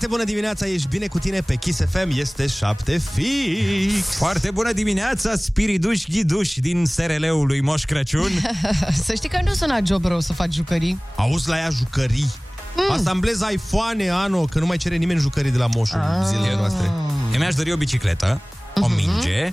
Foarte bună dimineața, ești bine cu tine pe Kiss FM, este 7 fix. Foarte bună dimineața, spiriduși ghiduși din SRL-ul lui Moș Crăciun. Să știi că nu sună job rău să faci jucării. Auzi la ea jucării. Mm. Asamblez iPhone, Ano, că nu mai cere nimeni jucării de la moșul ah. zilele noastre. Eu mi-aș dori o bicicletă, o Mhm. minge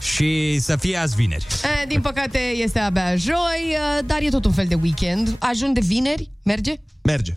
și să fie azi vineri. E, din păcate este abia joi, e, dar e tot un fel de weekend. Ajung de vineri, merge? Merge.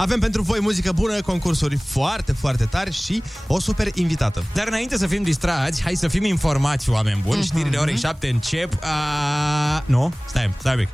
Avem pentru voi muzică bună, concursuri foarte, foarte tari și o super invitată. Dar înainte să fim distrați, hai să fim informați, oameni buni. Mhm. Știrile orei 7 încep. A... Nu? Stai, stai un pic.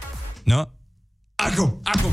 Nu? Acum, acum.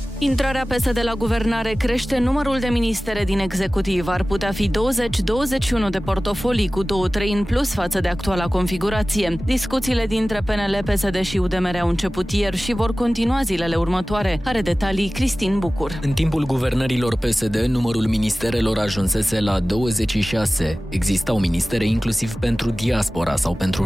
Intrarea PSD la guvernare crește numărul de ministere din executiv. Ar putea fi 20-21 de portofolii cu 2-3 în plus față de actuala configurație. Discuțiile dintre PNL, PSD și UDMR au început ieri și vor continua zilele următoare. Are detalii Cristin Bucur. În timpul guvernărilor PSD, numărul ministerelor ajunsese la 26. Existau ministere inclusiv pentru diaspora sau pentru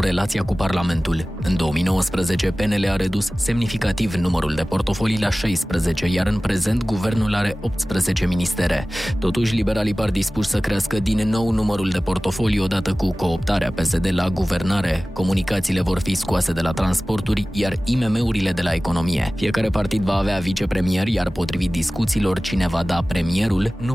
relația cu Parlamentul. În 2019, PNL a redus semnificativ numărul de portofolii la 16, iar în prezent guvernul are 18 ministere. Totuși, liberalii par dispuși să crească din nou numărul de portofolii odată cu cooptarea PSD la guvernare. Comunicațiile vor fi scoase de la transporturi, iar IMM-urile de la economie. Fiecare partid va avea vicepremier, iar potrivit discuțiilor, cine va da premierul nu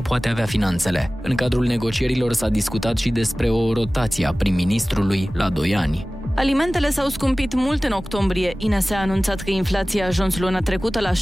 poate avea finanțele. În cadrul negocierilor s-a discutat și despre o rotație a prim-ministrului la 2 ani. Alimentele s-au scumpit mult în octombrie. Ines a anunțat că inflația a ajuns luna trecută la 7,9%.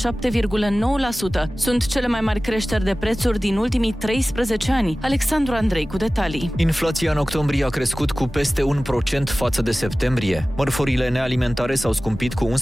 Sunt cele mai mari creșteri de prețuri din ultimii 13 ani. Alexandru Andrei cu detalii. Inflația în octombrie a crescut cu peste 1% față de septembrie. Mărfurile nealimentare s-au scumpit cu 11,3%,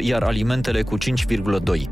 iar alimentele cu 5,2%.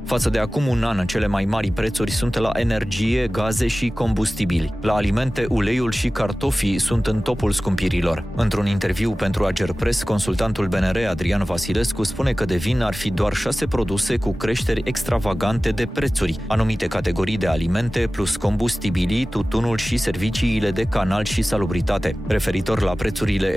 Față de acum un an, cele mai mari prețuri sunt la energie, gaze și combustibili. La alimente, uleiul și cartofii sunt în topul scumpirilor. Într-un interviu pentru Agerpres, consultantul BNR Adrian Vasilescu spune că de vin ar fi doar șase produse cu creșteri extravagante de prețuri, anumite categorii de alimente plus combustibilii, tutunul și serviciile de canal și salubritate. Referitor la prețurile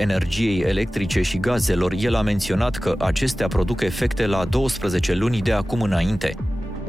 energiei electrice și gazelor, el a menționat că acestea produc efecte la 12 luni de acum înainte.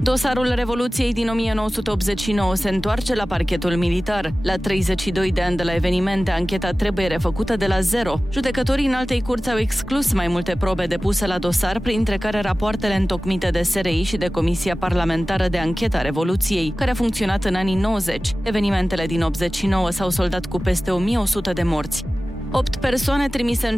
Dosarul Revoluției din 1989 se întoarce la parchetul militar. La 32 de ani de la evenimente, ancheta trebuie refăcută de la zero. Judecătorii în altei curți au exclus mai multe probe depuse la dosar, printre care rapoartele întocmite de SRI și de Comisia Parlamentară de Anchetă a Revoluției, care a funcționat în anii 90. Evenimentele din 89 s-au soldat cu peste 1100 de morți. Opt persoane trimise în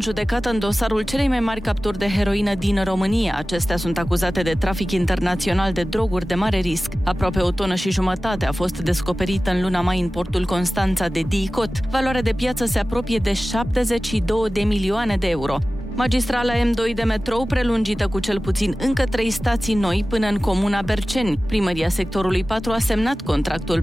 judecată în dosarul celei mai mari capturi de heroină din România. Acestea sunt acuzate de trafic internațional de droguri de mare risc. Aproape o tonă și jumătate a fost descoperită în luna mai în portul Constanța de Dicot. Valoarea de piață se apropie de 72 de milioane de euro. Magistrala M2 de metrou prelungită cu cel puțin încă trei stații noi până în comuna Berceni. Primăria sectorului 4 a semnat contractul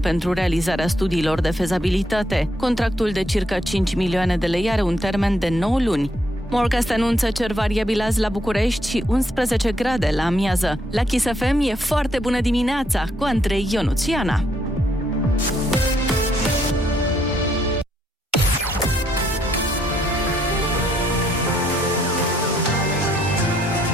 pentru realizarea studiilor de fezabilitate. Contractul de circa 5 milioane de lei are un termen de 9 luni. Morcast anunță cer variabil azi la București și 11 grade la amiază. La Kiss FM e foarte bună dimineața cu Andrei Ionuțiana.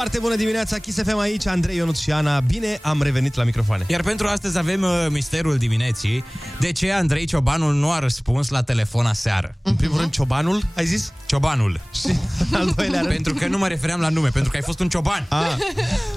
Foarte bună dimineața, Kiss FM aici, Andrei Ionut și Ana. Bine am revenit la microfoane. Iar pentru astăzi avem uh, misterul dimineții. De ce Andrei Ciobanu nu a răspuns la telefon aseară? În primul rând, ciobanul, ai zis? Ciobanul. Și al doilea rând... Pentru că nu mă refeream la nume, pentru că ai fost un cioban. A,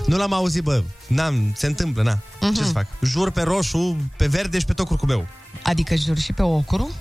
nu l-am auzit, bă. N-am, se întâmplă, na. Ce să fac? Jur pe roșu, pe verde și pe tot curcubeu. Adică jur și pe ocru?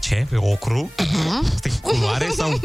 Pe ce? Pe ocru? Asta e culoare sau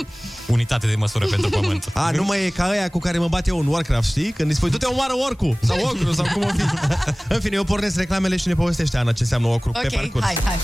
unitate de măsură pentru pământ? A, nu mai e ca aia cu care mă bat eu în Warcraft, știi? Când îi spui, du-te omoară orcu sau ocru sau cum o fi. în fine, eu pornesc reclamele și ne povestește Ana ce înseamnă ocru pe Ok, parcurs. hai, hai.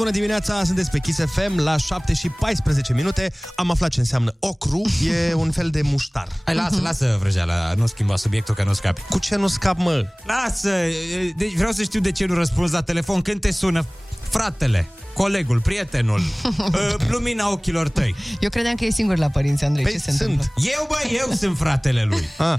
Bună dimineața, sunteți pe Kiss FM la 7 și 14 minute. Am aflat ce înseamnă ocru, e un fel de muștar. Hai, lasă, lasă vrăjeala, nu schimba subiectul că nu scapi. Cu ce nu scap, mă? Lasă, e, deci vreau să știu de ce nu răspunzi la telefon când te sună fratele, colegul, prietenul, uh, lumina ochilor tăi. Eu credeam că e singur la părinți, Andrei. Păi ce se sunt. întâmplă? Eu, bă, eu sunt fratele lui. Ah,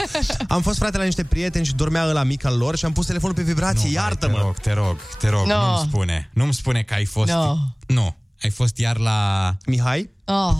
am fost frate la niște prieteni și dormea la mic al lor și am pus telefonul pe vibrație, Nu, iartă-mă. Te rog, te rog, te rog, No. nu-mi spune. Nu-mi spune că ai fost... No. Nu, ai fost iar la... Mihai, Oh.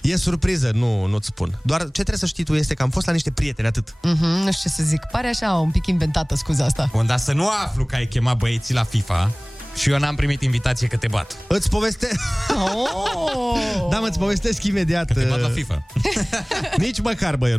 e surpriză, nu, nu-ți spun. Doar ce trebuie să știi tu este că am fost la niște prieteni, atât. Mhm, nu știu ce să zic. Pare așa un pic inventată scuza asta. Bun, dar să nu aflu că ai chemat băieții la FIFA și eu n-am primit invitație că te bat. Îți poveste... Oh! da, mă, îți povestesc imediat. Că te bat la uh, FIFA. Nici măcar, bă,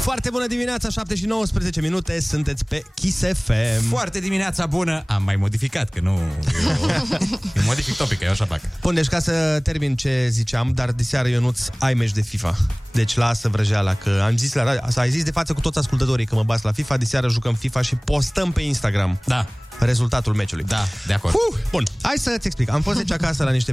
Foarte bună dimineața, 7 și 19 minute, sunteți pe Kiss FM. Foarte dimineața bună. Am mai modificat, că nu... Eu, eu modific topic, eu așa fac. Bun, deci ca să termin ce ziceam, dar diseară Ionuț, ai meci de FIFA. Deci lasă vrăjeala, că am zis la radio, asta ai zis de față cu toți ascultătorii că mă bați la FIFA, diseară jucăm FIFA și postăm pe Instagram Da, rezultatul meciului. da, de acord. Uh, bun, hai să-ți explic. Am fost deci acasă la niște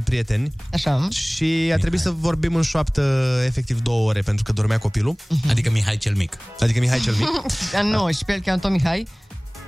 prieteni Așa. și a trebuit să vorbim în șoaptă efectiv două ore pentru că dormea copilul, Adică Mihai cel mic. adică Mihai cel mic. Dar nu, și pe el cheamă tot Mihai.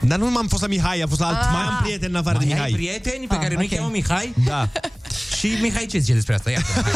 Dar nu m-am fost la Mihai, am fost la alt, Ah. mai am prieteni în afară de Mai ai Mihai. prieteni pe Ah, care nu-i ok. cheamă Mihai? Da. Și Mihai ce zice despre asta? Iată.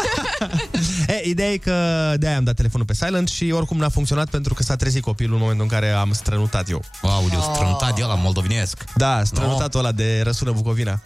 E, ideea e că de-aia am dat telefonul pe silent și oricum n-a funcționat pentru că s-a trezit copilul în momentul în care am strănutat eu. Audiu, strântat de la moldovinesc. Da, strănutatul ăla de răsună Bucovina.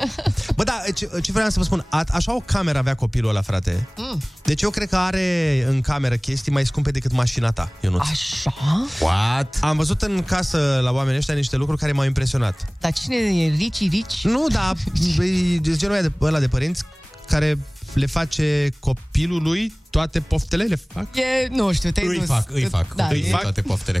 Bă, da, ce, ce vreau să vă spun, a, așa o cameră avea copilul ăla, frate. Mm. Deci eu cred că are în cameră chestii mai scumpe decât mașina ta, Ionuț. Așa? What? Am văzut în casă la oamenii ăștia niște lucruri care m-au impresionat. Dar cine e rici, rici? Nu, da, e genul ăla de, ăla de părinți care le face copilului toate poftele, le fac? E, nu știu, te-ai Îi dus. fac, îi fac, Da, îi e- fac toate poftele.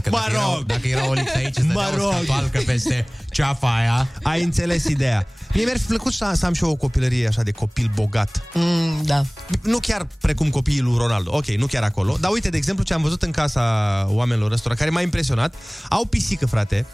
Că Mă dacă, erau, rog. dacă era o lipsă aici, îți Mă dădea o rog. scatoalcă peste ceafa aia. Ai înțeles ideea. Mie mi-ar fi plăcut să, să am și eu o copilărie așa de copil bogat. Mm, da. Nu chiar precum copiii lui Ronaldo. Ok, nu chiar acolo. Dar uite, de exemplu, ce am văzut în casa oamenilor ăstora, care m-a impresionat, au pisică, frate,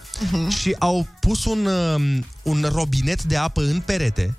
și au pus un, um, un robinet de apă în perete.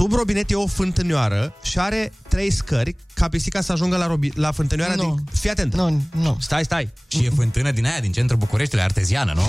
Sub robinet e o fântânioară și are trei scări ca pisica să ajungă la, robi- la fântânioara Nu. din... Fii atent. Nu, nu. Stai, stai. Și e fântână din aia, din centrul Bucureștiului, arteziană, nu?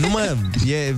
Nu mă, e...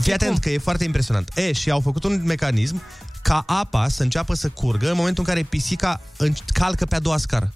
Fii atent că e foarte impresionant. E, și au făcut un mecanism ca apa să înceapă să curgă în momentul în care pisica înc- calcă pe a doua scară.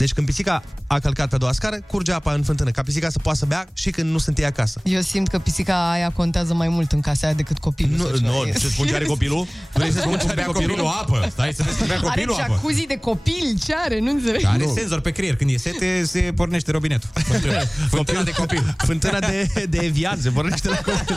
Deci când pisica a călcat pe a doua scară, curge apa în fântână, ca pisica să poată să bea și când nu sunt ei acasă. Eu simt că pisica aia contează mai mult în casa aia decât copilul. Nu, sau ceva. nu, ce spun ce are copilul? Vrei să spun ce are Bea copilul? copilul apă. Stai să vezi că bea Are copilul apă. jacuzzi de copil, ce are? Nu înțeleg. Are senzor pe creier. Când e sete, se pornește robinetul. Fântână, Fântână de copil. Fântâna de, de evian, se vorbește la copil.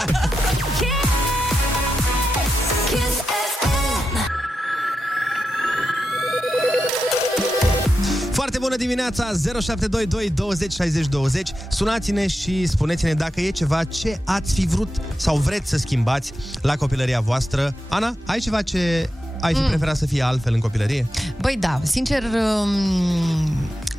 Foarte bună dimineața, 0722 20 60 20. Sunați-ne și spuneți-ne dacă e ceva ce ați fi vrut sau vreți să schimbați la copilăria voastră. Ana, ai ceva ce ai fi mm. preferat să fie altfel în copilărie? Băi, da, sincer, um,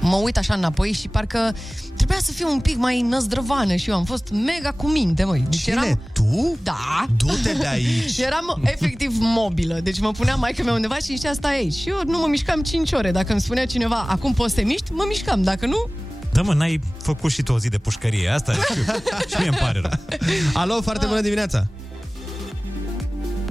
mă uit așa înapoi și parcă trebuia să fiu un pic mai năzdrăvană și eu am fost mega cu minte, măi. Deci Cine? eram... Tu? Da. Du-te de aici! Eram efectiv mobilă, deci mă punea maica mea undeva și zicea stai aici. Și eu nu mă mișcam 5 ore. Dacă îmi spunea cineva, acum poți să te miști, mă mișcam. Dacă nu, Da, mă, n-ai făcut și tu o zi de pușcărie. Asta știu. și mie îmi pare rău. Alo, foarte bună dimineața!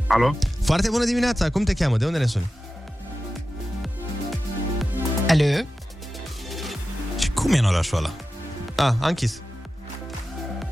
Alo? Foarte bună dimineața! Cum te cheamă? De unde ne suni? alo? Și cum e în orașul ăla? Ah, a închis.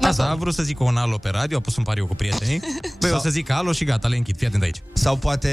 Asta, a vrut să zic un alo pe radio, a pus un pariu cu prietenii. Băi, Sau- o să zic alo și gata, le închid. Fii atent aici. Sau poate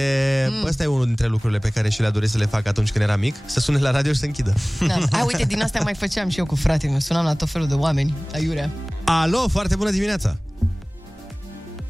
mm. ăsta e unul dintre lucrurile pe care și le-a dorit să le facă atunci când era mic, să sune la radio și să închidă. Da. A, uite, din astea mai făceam și eu cu fratele meu. Sunam la tot felul de oameni, aiurea. Alo, foarte bună dimineața!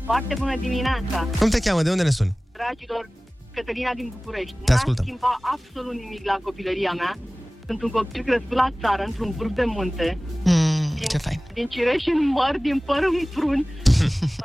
Foarte bună dimineața, Cum te cheamă? De unde ne suni? dragilor! Cătălina din București. Te N-aș ascultăm. schimba absolut nimic la copilăria mea. Sunt un copil crescut la țară, într-un vârf de munte. Mm, ce fain. Din cireș în măr, din păr în prun.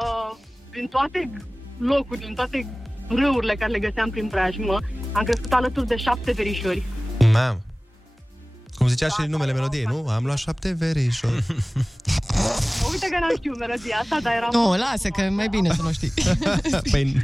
uh, din toate locuri, din toate râurile care le găseam prin preajmă. Am crescut alături de șapte verișori. Mamă. Cum Cum zicea și numele melodiei, nu? Am luat șapte verișori. Uite că n-am știut melodia asta, dar era... Nu, lasă, că mai bine să nu știi. păi,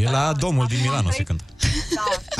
E la domul din Milano se cântă. Da.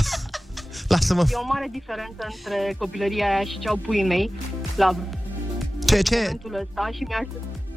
Lasă-mă. E o mare diferență între copilăria aia și ce au puii mei la Ce, ce, momentul ăsta și mi-aș...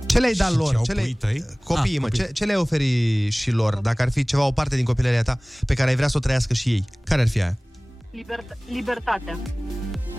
ce le-ai dat Și lor? ce au Ce le puii tăi? Copiii, Ah, mă, copii. ce, ce le-ai oferi și lor? Dacă ar fi ceva, o parte din copilăria ta pe care ai vrea să o trăiască și ei, care ar fi aia? Liber... libertatea.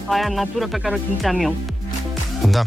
Aia în natură pe care o simțeam eu. Da.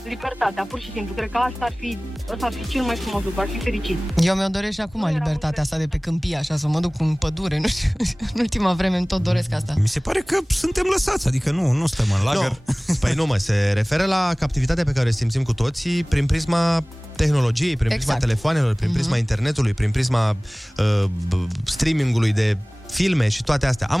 Libertatea, pur și simplu. Cred că asta ar fi, asta ar fi cel mai frumos lucru, ar fi fericit. Eu mi-o doresc și acum libertatea asta de pe câmpie, așa, să mă duc în pădure, nu știu. În ultima vreme îmi tot doresc asta. Mi se pare că suntem lăsați, adică nu, nu stăm în lagăr. Nu. Păi nu, mă, se referă la captivitatea pe care o simțim cu toții prin prisma tehnologiei, prin prisma Exact. telefoanelor, prin prisma internetului, prin prisma uh, b- streamingului de filme și toate astea. Am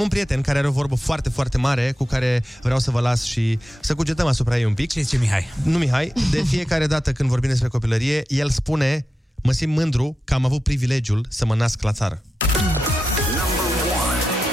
un prieten care are o vorbă foarte, foarte mare cu care vreau să vă las și să cugetăm asupra ei un pic. Ce zice Mihai? Nu, Mihai, de fiecare dată când vorbim despre copilărie, el spune, mă simt mândru că am avut privilegiul să mă nasc la țară.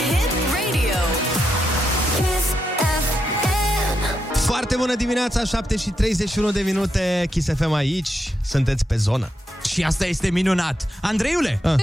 Hit radio. Kiss FM. Foarte bună dimineața, 7 și 31 de minute, Kiss FM aici, sunteți pe zonă. Și asta este minunat. Andreiule, Ah.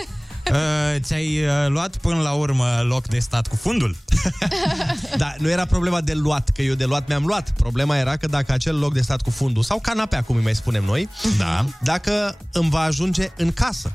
uh, ți-ai uh, luat până la urmă loc de stat cu fundul? Da, nu era problema de luat, că eu de luat mi-am luat. Problema era că dacă acel loc de stat cu fundul, sau canapea, cum îi mai spunem noi, Da. dacă îmi va ajunge în casă.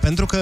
Pentru că,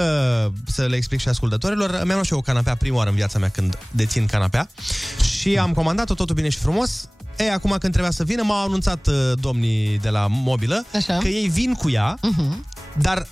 să le explic și ascultătorilor, mi-am luat și eu o canapea prima oară în viața mea când dețin canapea și am comandat-o totul bine și frumos. Ei, acum când trebuia să vină, m-au anunțat uh, domnii de la mobilă Așa. că ei vin cu ea, dar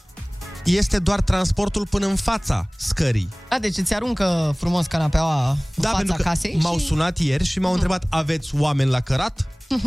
este doar transportul până în fața scării. A, deci îți aruncă frumos canapeaua în Da, fața pentru că casei m-au și... sunat ieri și m-au întrebat, aveți oameni la cărat?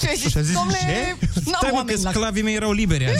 Și ai zis, Și a zis, domnule, ce? n-am Stai mă, că oameni la... sclavii mei erau liberi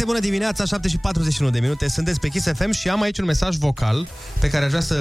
Foarte bună dimineața, 7 și 41 de minute. Sunteți pe Kiss FM și am aici un mesaj vocal pe care aș vrea să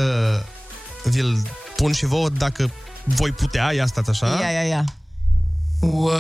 vi-l pun și vouă dacă voi putea. Ia stați așa. Ia, ia, ia. Wow,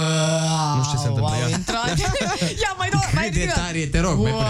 Nu știu ce se întâmplă, Au ia. intrat. ia, mai dau, mai Cât de ridică. tare e, te rog, mai pune.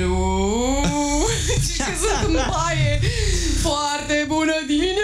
Wow! Și că sunt în baie. Foarte bună dimineața!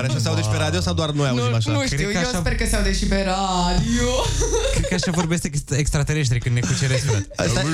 Oare așa se aude și pe radio sau doar noi auzim Nu, așa? nu știu, Cred că eu așa- sper că se aude și pe radio. Cred că așa vorbesc ex- extraterestri când ne cuceresc, frate. Stai,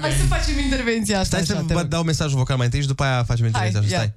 Hai să facem intervenția asta. stai să așa, te vă rog. dau mesajul vocal mai întâi și după aia facem intervenția. Hai, Stai. ia.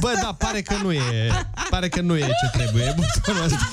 Bă, da, pare că nu e, pare că nu e ce trebuie. butonul ăsta.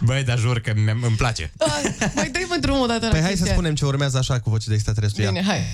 Băi, dar jur că mi- îmi place. Ah, Mai dai mă drumul o dată la Păi hai să chestia. spunem ce urmează așa cu voce de extraterestru. Ia. Bine, hai.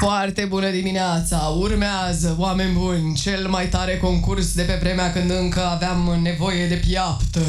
Foarte bună dimineața! Urmează, oameni buni, cel mai tare concurs de pe vremea când încă aveam nevoie de piaptă.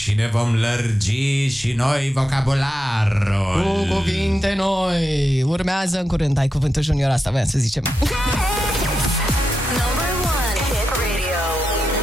Și ne vom lărgi și noi vocabularul. Cu cuvinte noi. Urmează în curând, ai cuvântul junior, asta voiam să zicem. Number one hit radio.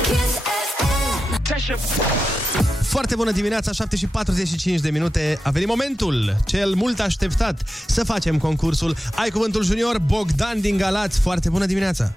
Kiss FM. Foarte bună dimineața, 7 și 45 de minute. A venit momentul, cel mult așteptat, să facem concursul Ai Cuvântul Junior, Bogdan din Galați. Foarte bună dimineața!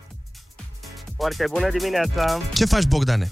Foarte bună dimineața! Ce faci, Bogdane?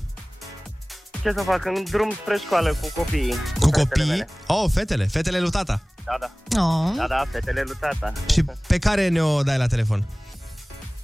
Ce să fac? În drum spre școală cu copiii. Cu Fetele copiii? mele. Oh, fetele, fetele lui tata. Da, da. Oh. Da, da, fetele lui tata. Și pe care ne-o dai la telefon?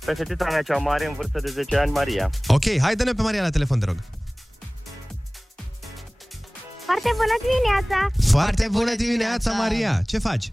Pe fetița mea cea mare, în vârstă de 10 ani, Maria. Ok, hai dă-ne pe Maria la telefon, te rog. Foarte bună dimineața! Foarte bună dimineața, Maria! Ce faci?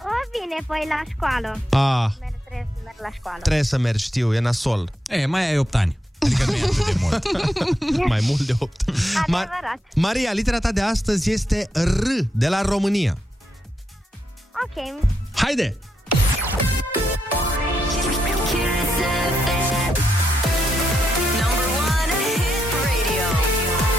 O, bine, păi la școală. Ah, Merg, trebuie să merg la școală. trebuie să mergi, știu, e nasol. E, mai ai 8 ani. Adică nu e atât de mult. Mai mult de 8. Adevărat. Maria, litera ta de astăzi este R, de la România. Ok. Haide!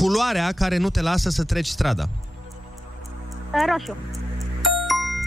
Culoarea care nu te lasă să treci strada. Uh, Roșu.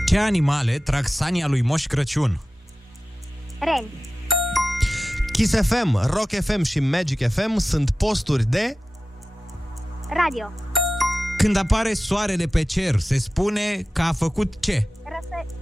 Ce animale trag sania lui Moș Crăciun? Ren. Kiss FM, Rock FM și Magic FM sunt posturi de... Radio. Când apare soarele pe cer, se spune că a făcut ce? Răsă...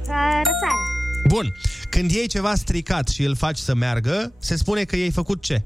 Uh, răsare. Bun. Când iei ceva stricat și îl faci să meargă, se spune că i-ai făcut ce?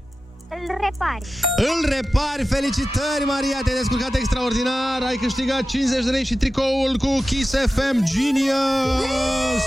Îl repari. Îl repari! Felicitări, Maria! Te-ai descurcat extraordinar! Ai câștigat 50 de lei și tricoul cu Kiss FM Genius!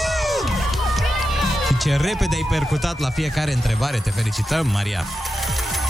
Și ce repede ai percutat la fiecare întrebare. Te felicităm, Maria.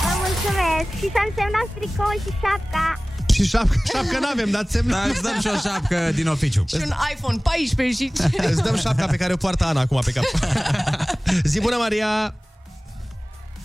Vă mulțumesc. Și să-mi semnați tricoul și șapca. Și șapcă, șapcă n-avem, dat semn. Da, îți dăm și o șapcă din oficiu. Și un iPhone 14 și... Îți dăm șapca pe care o poartă Ana acum pe cap. Zi bună, Maria!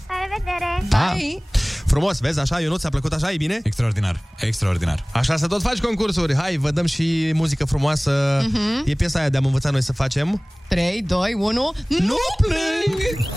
La revedere. Bye! Frumos, vezi, așa, Ionut, ți-a plăcut așa, e bine? Extraordinar, extraordinar. Așa să tot faci concursuri. Hai, vă dăm și muzică frumoasă. Mhm. E piesa aia de am învățat noi să facem. 3, 2, 1... Nu plâng!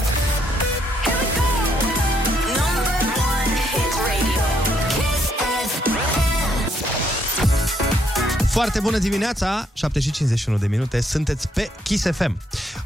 Foarte bună dimineața, 7 și 51 de minute, sunteți pe Kiss FM.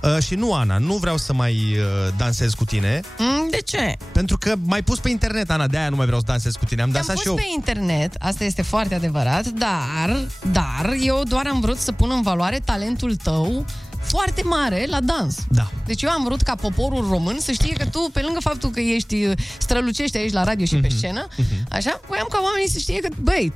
Uh, și nu, Ana, nu vreau să mai uh, dansez cu tine, Mm, De ce? pentru că m-ai pus pe internet, Ana, de-aia nu mai vreau să dansez cu tine. Am Te-am dansat pus și eu. pe internet, asta este foarte adevărat, dar, dar eu doar am vrut să pun în valoare talentul tău foarte mare la dans. Da. Deci eu am vrut ca poporul român să știe că tu, pe lângă faptul că ești uh, strălucești aici la radio și pe scenă, așa, voiam ca oamenii să știe că, băi,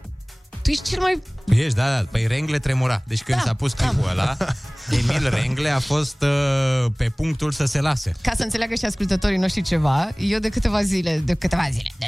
tu ești cel mai... Ești, da, da. Păi Rengle tremura. Deci când Da, s-a pus clipul ăla, Emil Rengle a fost uh, pe punctul să se lase. Ca să înțeleagă și ascultătorii noștri ceva, eu de câteva zile, de câteva zile, de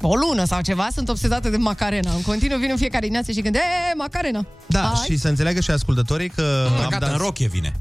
o lună sau ceva, sunt obsedată de Macarena. În continuu vin în fiecare dimineață și când, e, Macarena! Da, Hai. și să înțeleagă și ascultătorii că am Îmbrăcată dans... în rochie vine.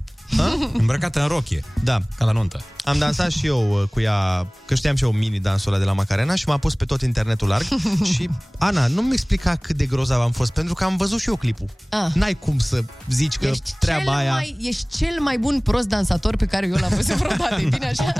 Îmbrăcată în rochie, Da, ca la nuntă. am dansat și eu uh, cu ea, că știam și eu mini-dansul ăla de la Macarena și m-a pus pe tot internetul larg și, Ana, nu-mi explica cât de grozav am fost, pentru că am văzut și eu clipul. Ah. N-ai cum să zici că Ești treaba cel aia... Mai, ești cel mai bun prost dansator pe care eu l-am văzut vreodată, e bine așa?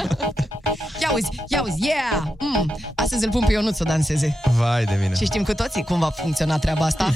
Ia uzi, ia uzi, yeah! Mm. Astăzi îl pun pe Ionut să danseze. Vai de mine. Și știm cu toții cum va funcționa treaba asta.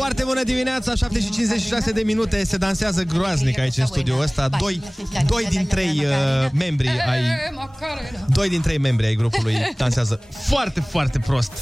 Foarte bună dimineața, 7 și 56 de minute, se dansează groaznic aici în studioul ăsta. Doi, doi din trei uh, membri ai... E, Macarena. Doi din trei membri ai grupului dansează foarte, foarte prost.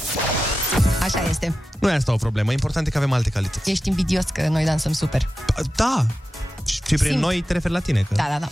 Așa este. Nu e asta o problemă, important e că avem alte calități. Ești invidios că noi dansăm super. Da, și prin Simt. noi te referi la tine, că Da, da, da.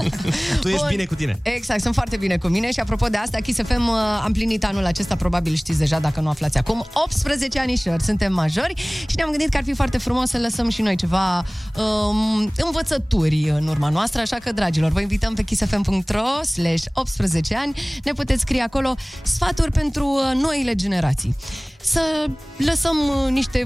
tu ești Bun. bine cu tine. Exact, sunt foarte bine cu mine și apropo de asta, Kiss FM uh, am plinit anul acesta, probabil știți deja dacă nu aflați acum, 18 anișori, suntem majori și ne-am gândit că ar fi foarte frumos să lăsăm și noi ceva um, învățături în urma noastră, așa că, dragilor, vă invităm pe kissfm.ro slash 18 ani, ne puteți scrie acolo sfaturi pentru uh, noile generații. Să lăsăm uh, niște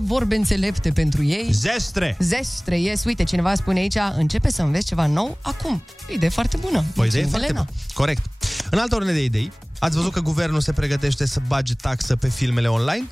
vorbe înțelepte pentru ei. Zestre! Zestre, yes, uite, cineva spune aici, începe să înveți ceva nou acum. Idee foarte bună. O idee Mulțumim, foarte Elena. bună. Corect. În altă ordine de idei, ați văzut că guvernul se pregătește să bage taxă pe filmele online?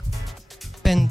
Pen-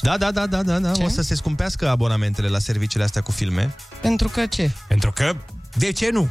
Da, da, da, da, da, da. Ce? O să se scumpească abonamentele la serviciile astea cu filme. pentru că ce? Pentru că, de ce nu?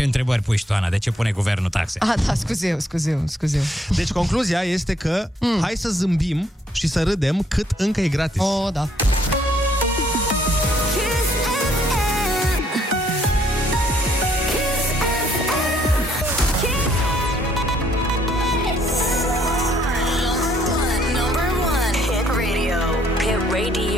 Ce întrebări pui și tu, Ana? De ce pune guvernul taxe? Ah, da, scuze eu, scuze eu, scuze eu. Deci concluzia este că mm. hai să zâmbim și să râdem cât încă e gratis. Oh, da.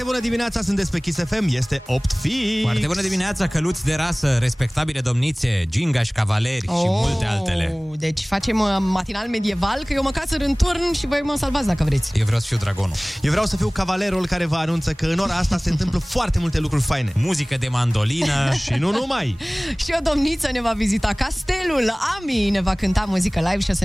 Foarte bună dimineața, sunteți pe Kiss FM, este 8 fix. Foarte bună dimineața, căluți de rasă, respectabile domnițe, gingași, cavaleri și multe altele. Deci facem uh, matinal medieval, că eu mă casăr în turn și voi mă salvați dacă vreți. Eu vreau să fiu dragonul. Eu vreau să fiu cavalerul care vă anunță că în ora asta se întâmplă foarte multe lucruri faine. Muzică de mandolină. și nu numai. Și o domniță ne va vizita castelul, Ami ne va cânta muzică live și o să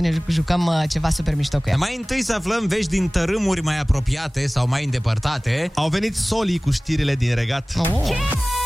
ne jucăm uh, ceva super mișto cu ea. Mai întâi să aflăm vești din tărâmuri mai apropiate sau mai îndepărtate. Au venit solii cu știrile din regat. Oh. Number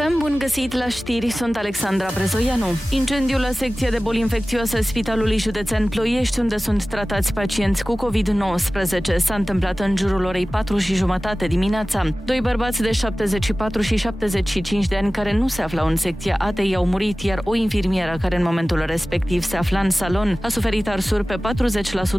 FM. Kiss FM, bun găsit la știri, sunt Alexandra Prezoianu. Incendiul la secția de boli infecțioase a Spitalului Județean Ploiești, unde sunt tratați pacienți cu COVID-19, s-a întâmplat în jurul orei 4 și jumătate dimineața. Doi bărbați de 74 și 75 de ani care nu se aflau în secția ATEI au murit, iar o infirmieră care în momentul respectiv se afla în salon a suferit arsuri pe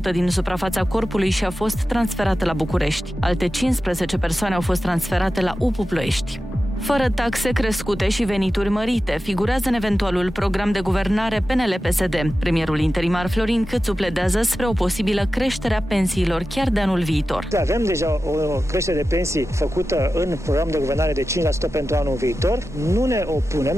40% din suprafața corpului și a fost transferată la București. Alte 15 persoane au fost transferate la UPU Ploiești. Fără taxe crescute și venituri mărite, figurează în eventualul program de guvernare PNL-PSD. Premierul interimar Florin Câțu pledează spre o posibilă creștere a pensiilor chiar de anul viitor. Avem deja o creștere de pensii făcută în program de guvernare de 5% pentru anul viitor. Nu ne opunem,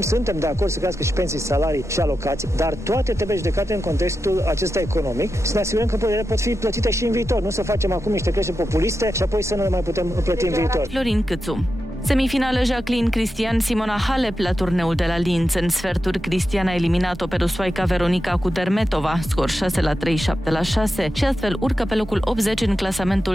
suntem de acord să crească și pensii, salarii și alocații, dar toate trebuie judecate în contextul acesta economic și să ne asigurăm că ele pot fi plătite și în viitor. Nu să facem acum niște creșteri populiste și apoi să nu le mai putem plăti în viitor. Florin Câțu. Semifinală Jacqueline Cristian Simona Halep la turneul de la Linz. În sferturi, Cristian a eliminat-o pe rusoaica Veronica Kudermetova, scor 6 la 3, 7 la 6 și astfel urcă pe locul 80 în clasamentul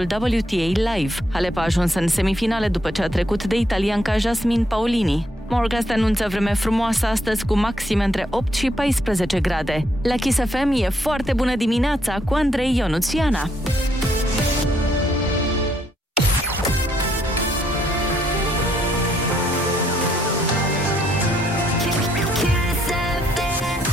WTA Live. Halep a ajuns în semifinale după ce a trecut de italianca Jasmine Paolini. Morgast anunță vreme frumoasă astăzi cu maxime între 8 și 14 grade. La Kiss FM e foarte bună dimineața cu Andrei Ionuțiana.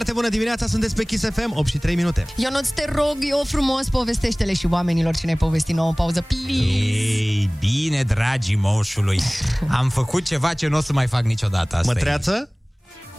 Foarte bună dimineața, sunteți pe Kiss FM, 8 și 3 minute. Ionuț, te rog, eu frumos, povestește-le și oamenilor ce ne-ai povestit nouă în pauză, please. Ei, bine, dragii moșului. Am făcut ceva ce nu o să mai fac niciodată. Asta Mătreață? E.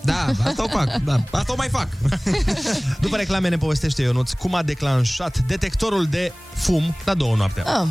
Da, asta o fac. Da, asta o mai fac. După reclame ne povestește Ionuț cum a declanșat detectorul de fum la două noaptea. Ah.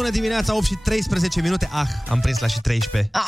Bună dimineața, 8 și 13 minute. Ah, am prins la și 13. Ah,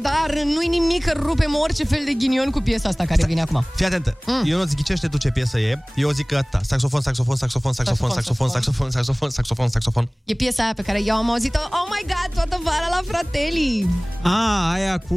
dar nu-i nimic că rupem orice fel de ghinion cu piesa asta care vine acum. Fii atentă. Mm. Eu nu ghicește tu ce piesă e. Eu zic că ta. Saxofon, saxofon, saxofon, saxofon, saxofon, saxofon, saxofon, saxofon, saxofon. E piesa aia pe care eu am auzit-o, oh my god, toată vara la Fratelli. A, aia cu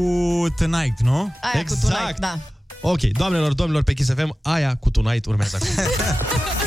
Tonight, nu? Aia cu Tonight, da. Ok, doamnelor, domnilor, pe Kiss FM, aia cu Tonight urmează acum.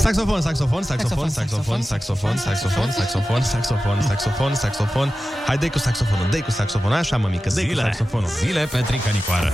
Saxofon, saxofon, saxofon, saxofon, saxofon, saxofon, saxofon, saxofon, saxofon, saxofon. Hai, dai cu saxofonul, dai cu saxofonul, așa, mămică, dai cu Zile, saxofonul. zile Petrica Nicoară.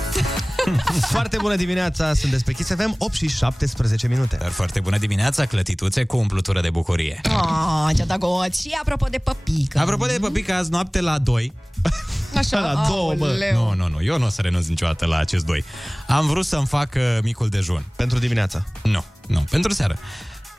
Foarte bună dimineața, sunteți pe Kiss FM, 8 și 17 minute. Dar foarte bună dimineața, clătituțe cu umplutură de bucurie. Ah, ce da goț. Și apropo de păpică. Apropo de păpică, azi noapte la 2 Așa, La două, bă. aoleu. Nu, nu, nu, eu nu o să renunț niciodată la acest doi. Am vrut să-mi fac uh, micul dejun. Pentru dimineața. Nu, nu, pentru seară.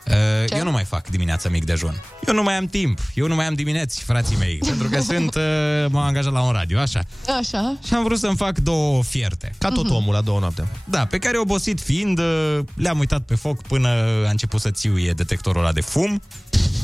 Uh, eu nu mai fac dimineața mic dejun. Eu nu mai am timp. Eu nu mai am dimineți, frații mei. pentru că sunt, uh, m-am angajat la un radio, așa. Așa. Și am vrut să-mi fac două fierte. Ca tot omul la două noaptea. Da, pe care obosit fiind, uh, le-am uitat pe foc până a început să țiuie detectorul ăla de fum.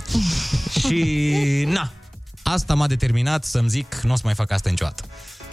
și, na, asta m-a determinat să-mi zic, nu o să mai fac asta niciodată.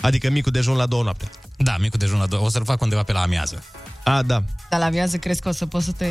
Adică micul dejun la două noaptea. Da, micul dejun la două. O să-l fac undeva pe la amiază. A, da. Dar la viață crezi că o să poți să te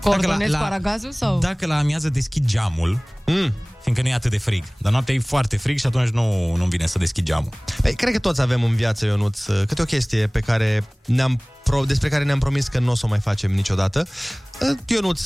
coordonezi la- cu aragazul? Sau? Dacă la amiază deschid geamul, Mm. fiindcă nu e atât de frig. Dar noaptea e foarte frig și atunci nu, nu-mi vine să deschid geamul. Păi, cred că toți avem în viață, Ionuț, câte o chestie pe care ne-am pro- despre care ne-am promis că nu o să o mai facem niciodată. Ionuț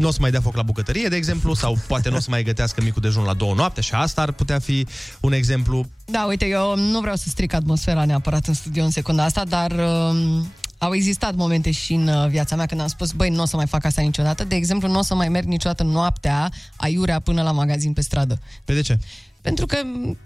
nu o să mai dea foc la bucătărie, de exemplu, sau poate nu o să mai gătească micul dejun la două noapte și asta ar putea fi un exemplu. Da, uite, eu nu vreau să stric atmosfera neapărat în studio în secunda asta, dar uh, au existat momente și în uh, viața mea când am spus, băi, nu o să mai fac asta niciodată. De exemplu, nu o să mai merg niciodată noaptea aiurea până la magazin pe stradă. Pe de ce? Pentru că,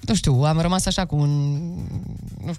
nu știu, am rămas așa cu, un,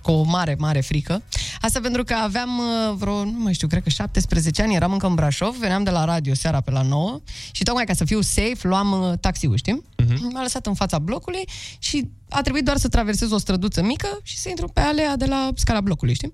cu o mare, mare frică. Asta pentru că aveam uh, vreo, nu mai știu, cred că 17 ani, eram încă în Brașov, veneam de la radio seara pe la 9 și tocmai ca să fiu safe, luam uh, taxiul, știi? Uh-huh. M-a lăsat în fața blocului și a trebuit doar să traversez o străduță mică și să intru pe alea de la scala blocului, știi?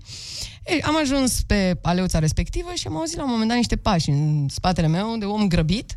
Ei, am ajuns pe aleuța respectivă și am auzit la un moment dat niște pași în spatele meu de om grăbit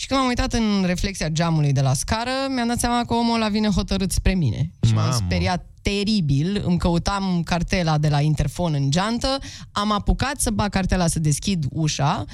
și când m-am uitat în reflexia geamului de la scară, mi-am dat seama că omul ăla vine hotărât spre mine. Și m-am Mamă. speriat teribil. Îmi căutam cartela de la interfon în geantă, am apucat să bag cartela să deschid ușa,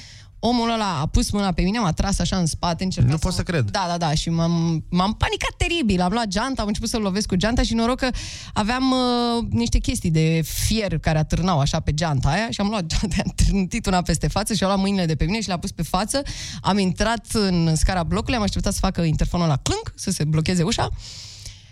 Omul ăla a pus mâna pe mine, m-a tras așa în spate, încerca Nu pot să cred. Da, da, da, și m-am, m-am panicat teribil. Am luat geanta, am început să-l lovesc cu geanta și noroc că aveam uh, niște chestii de fier care atârnau așa pe geanta aia și am luat geanta, am trântit una peste față și am luat mâinile de pe mine și le-am pus pe față. Am intrat în scara blocului, am așteptat să facă interfonul la clânc, să se blocheze ușa.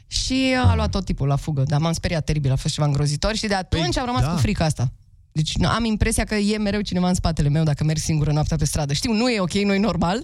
Și a luat tot tipul la fugă, dar m-am speriat teribil, a fost ceva îngrozitor și de atunci am rămas da. cu frica asta. Deci nu, am impresia că e mereu cineva în spatele meu dacă merg singură noaptea pe stradă. Știu, nu e ok, nu e normal,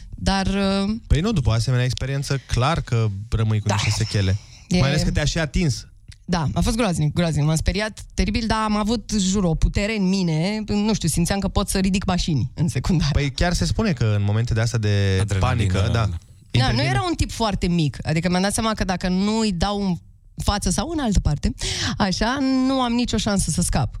dar uh, Păi nu, după asemenea experiență, clar că rămâi cu da. niște sechele. E- Mai ales că te-a și atins. da, a fost groaznic, groaznic. M-am speriat teribil, dar am avut, jur, o putere în mine. Nu știu, simțeam că pot să ridic mașini în secunda aia. Păi chiar se spune că în momente de asta de Adrenalină, panică, da. Da, nu intervine. era un tip foarte mic. Adică mi-am dat seama că dacă nu îi dau în față sau în altă parte, așa, nu am nicio șansă să scap.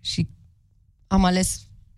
Și am ales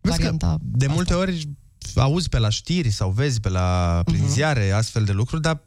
Vezi că varianta de multe ori auzi pe la știri sau vezi pe la prin Mhm. ziare astfel de lucruri, dar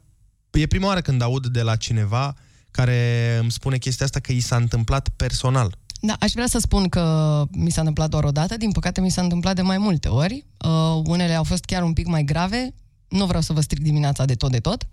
e prima oară când aud de la cineva care îmi spune chestia asta că i s-a întâmplat personal. Da, aș vrea să spun că mi s-a întâmplat doar o dată, din păcate mi s-a întâmplat de mai multe ori. Uh, unele au fost chiar un pic mai grave. Nu vreau să vă stric dimineața de tot de tot.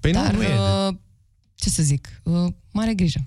Păi nu, dar, nu e. uh, ce să zic, uh, mare grijă.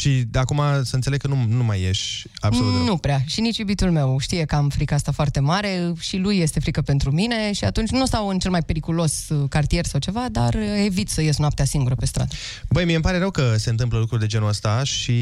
Și de acum să înțeleg că nu, nu mai ieși absolut deloc. Nu prea. Și nici iubitul meu știe că am frica asta foarte mare și lui este frică pentru mine și atunci nu stau în cel mai periculos uh, cartier sau ceva, dar uh, evit să ies noaptea singură pe stradă. Băi, mie îmi pare rău că se întâmplă lucruri de genul ăsta și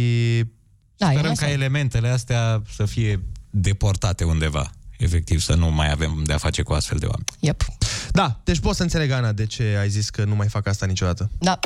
Da, e Sperăm nasol. ca elementele astea să fie deportate undeva. Efectiv, să nu mai avem de-a face cu astfel de oameni. Yep. Da, deci pot să înțeleg, Ana, de ce ai zis că nu mai fac asta niciodată. Da.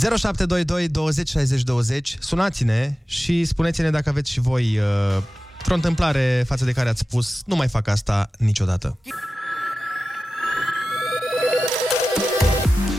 0722 20 60 20 Sunați-ne și spuneți-ne dacă aveți și voi uh, vreo întâmplare față de care ați spus nu mai fac asta niciodată.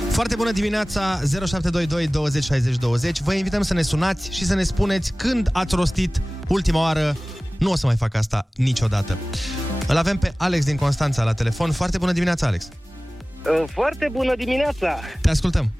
Foarte bună dimineața, 0722 20 60 20. Vă invităm să ne sunați și să ne spuneți când ați rostit ultima oară nu o să mai fac asta niciodată. Îl avem pe Alex din Constanța la telefon. Foarte bună dimineața, Alex. Uh, Foarte bună dimineața! Te ascultăm.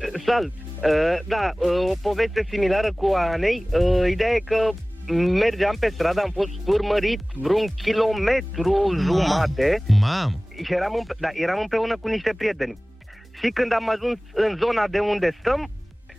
Uh, Salt! Uh, Da, uh, o poveste similară cu a Anei. Uh, Ideea e că mergeam pe stradă, am fost urmărit vreun kilometru jumate Mamă! și eram, împe- da, eram împreună cu niște prieteni. Și când am ajuns în zona de unde stăm,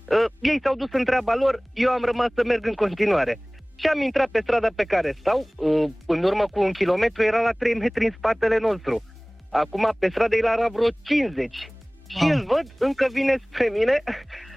uh, ei s-au dus în treaba lor, eu am rămas să merg în continuare. Și am intrat pe strada pe care stau, uh, în urmă cu un kilometru, era la 3 metri în spatele nostru. Acum pe stradă el era vreo 50. Și îl văd, încă vine spre mine,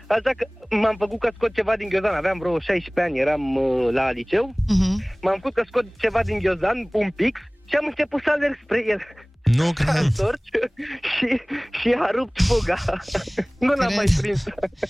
așa că m-am făcut că scot ceva din ghiozdan. Aveam vreo 16 ani, eram uh, la liceu. Uh-huh. M-am făcut că scot ceva din ghiozdan, un pix, și am început să alerg spre el. Nu S-a cred. întors și, și a rupt fuga. nu l-am mai prins.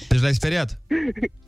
Deci l-ai speriat.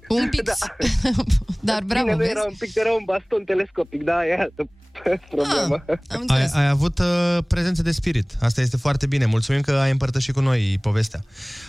Un pix. Da. Dar bravo, Bine, nu vezi? era un pic, era un baston telescopic, da, e altă problemă. Ah, am Ai, înțeles. ai avut uh, prezență de spirit. Asta este foarte bine. Mulțumim că ai împărtășit cu noi povestea.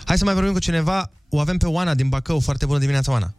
Hai să mai vorbim cu cineva. O avem pe Oana din Bacău. Foarte bună dimineața, Oana.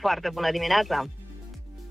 Foarte bună dimineața!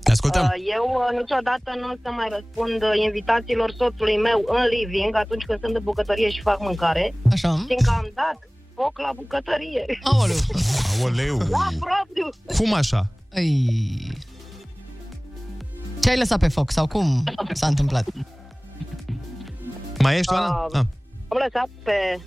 Te ascultăm. Uh, Eu uh, niciodată nu o să mai răspund uh, invitațiilor soțului meu în living atunci când sunt în bucătărie și fac mâncare, Așa. fiindcă am dat foc la bucătărie. Aoleu. Aoleu. La propriu! Cum așa? Ei. Ce ai lăsat pe foc sau cum s-a întâmplat? Mai ești, Oana? Ah. Ah. Am lăsat pe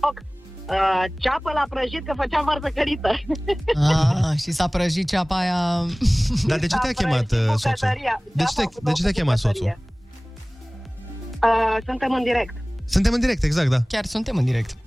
foc uh, ceapă la prăjit că făceam varză cărită. Ah, și s-a prăjit ceapa aia... Dar de ce te-a S-a chemat prăjit uh, soțul? bucătăria. De ce, Da, te, de ce te-a chemat soțul? Uh, suntem în direct. Suntem în direct, exact, da. Chiar suntem în direct.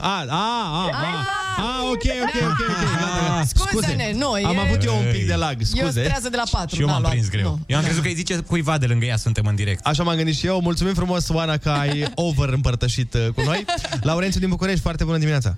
A, a, a, a, a, ok, ok, ok, ok, gata, gata. Scuze-ne, nu, Am e- avut eu un pic de lag, Eu scuze. strează de la 4. Și eu m-am prins greu. Eu am crezut că îi zice cuiva de lângă ea, suntem în direct. Așa m-am gândit și eu. Mulțumim frumos, Oana, că ai over împărtășit uh, cu noi. Laurențiu din București, foarte bună dimineața.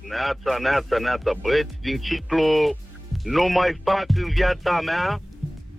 Neața, neața, neața, băieți, din ciclu nu mai fac în viața mea,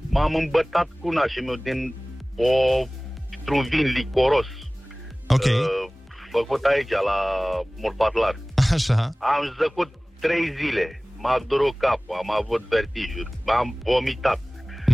m-am îmbătat cu nașul meu din o, un vin licoros. Ok. Uh, făcut aici, la Morfatlar. Așa. Am zăcut trei zile, m-a durut capul, am avut vertijuri, m-am vomitat.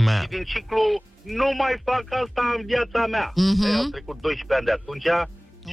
Ma. Și din ciclu nu mai fac asta în viața mea. Mhm. Ei, Au trecut 12 ani de atunci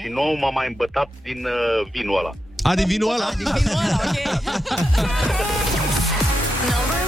și nu m-am mai îmbătat din uh, vinul ăla. A, din vinul ăla? Din vinul ăla, ok.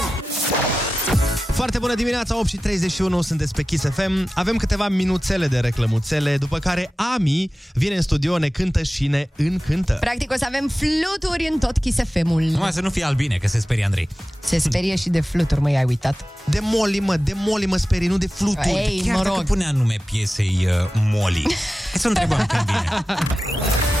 Foarte bună dimineața, 8 și 31, sunteți pe Kiss FM. Avem câteva minuțele de reclămuțele, după care Ami vine în studio, ne cântă și ne încântă. Practic o să avem fluturi în tot Kiss FM-ul. Numai să nu fie albine, că se sperie Andrei. Se sperie și de fluturi, măi, ai uitat. De moli, mă, de moli mă sperii, nu de fluturi. Ei, Chiar mă dacă rog. punea nume piesei uh, Molly. Hai să o întrebăm când vine.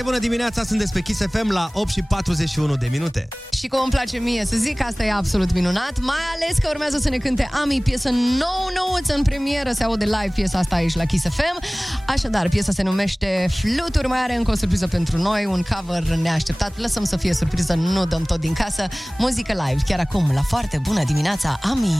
Foarte bună dimineața, sunteți pe Kiss FM la 8 și 41 de minute. Și cum îmi place mie să zic, asta e absolut minunat, mai ales că urmează să ne cânte Ami, piesă nou-nouță în premieră, se aude live piesa asta aici la Kiss FM. Așadar, piesa se numește Fluturi, mai are încă o surpriză pentru noi, un cover neașteptat. Lăsăm să fie surpriză, nu dăm tot din casă. Muzică live, chiar acum, la foarte bună dimineața, Ami!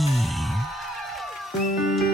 Nimic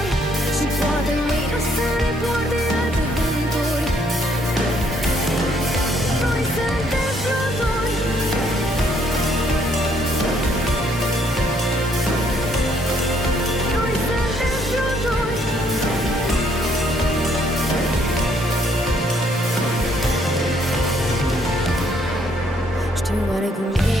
Știu oare cum e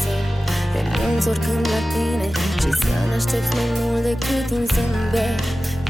să renunț oricând la tine Și să ne aștepți mai mult decât un zâmbet.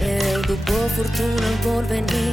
Mereu după o furtună vor veni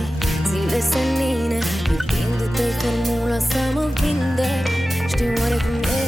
zile senine Iubindu-te formula să mă vindec Știu oare cum e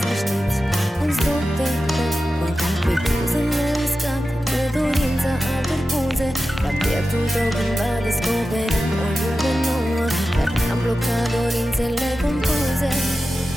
să aștepți un stop de urmă Pe buzele uscate de dorința altor buze La pieptul tău când va descoperi o lume nouă Dar am blocat dorințele compuse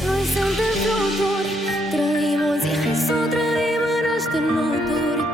Noi suntem fluturi Trăim o zi, hai să o trăim în așternuturi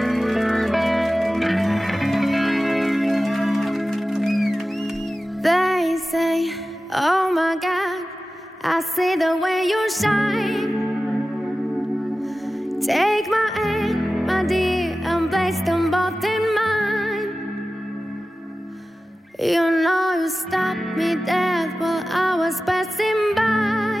You know you stopped me dead while I was passing by.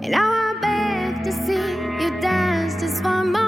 And now I beg to see you dance just one more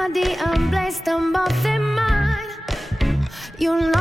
body, and place them both in mine. You know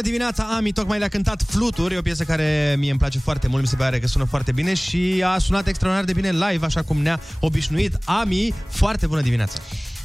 bună dimineața, Ami tocmai le-a cântat Fluturi, o piesă care mie îmi place foarte mult, mi se pare că sună foarte bine și a sunat extraordinar de bine live, așa cum ne-a obișnuit. Ami, foarte bună dimineața!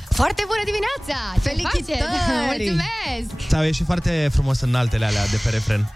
Foarte bună dimineața! Ce Felicitări! faceți? Mulțumesc! Ți-au ieșit foarte frumos în altele alea de pe refren.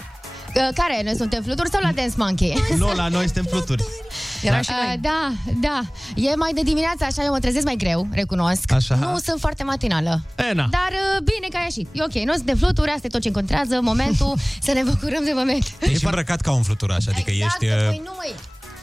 Uh, Care? Noi suntem fluturi sau la Dance Monkey? Nu, la noi suntem fluturi. Era și noi. Da, da. E mai de dimineață, așa eu mă trezesc mai greu, recunosc. Așa. Nu sunt foarte matinală. E, na. Dar uh, bine că ai ieșit. E ok, noi suntem fluturi, asta e tot ce încontrează, momentul, să ne bucurăm de moment. Ești îmbrăcat ca un fluturaș, adică Exact, ești... păi uh, nu, măi.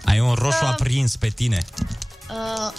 Ai un roșu Uh, aprins pe tine. Uh,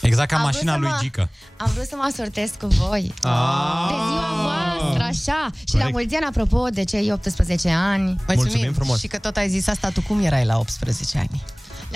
Exact ca am mașina vrut să lui mă- Gică. Am vrut să mă asortez cu voi. Ah. De ziua voastră, așa. Și la Corect. mulți ani, apropo de cei 18 ani. Mulțumim, Și că tot ai zis asta, tu cum erai la 18 ani?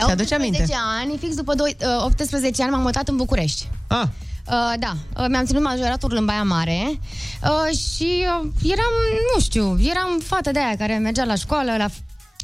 La Ți-aduce 18 aminte? ani, fix după doi, uh, 18 ani, m-am mutat în București. Ah. Uh, da, uh, mi-am ținut majoratul în Baia Mare uh, și uh, eram, nu știu, eram fată de aia care mergea la școală, la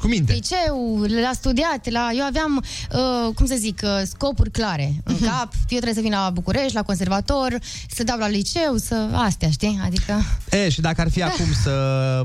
Cu minte. liceu, la studiat, la... eu aveam, uh, cum să zic, uh, scopuri clare în Mhm. cap. Eu trebuie să vin la București, la conservator, să dau la liceu, să... Astea, știi? Adică... E, și dacă ar fi acum să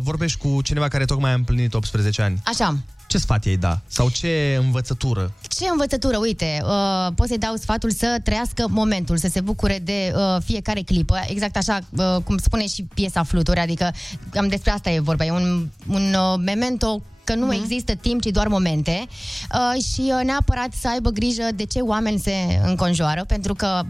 vorbești cu cineva care tocmai a împlinit 18 ani, Așa. ce sfat ei da? Sau ce învățătură? Ce învățătură, uite, uh, pot să-i dau sfatul să trăiască momentul, să se bucure de uh, fiecare clipă, exact așa uh, cum spune și piesa Fluturi, adică cam despre asta e vorba, e un, un uh, memento că nu Mhm. există timp, ci doar momente uh, și uh, neapărat să aibă grijă de ce oameni se înconjoară, pentru că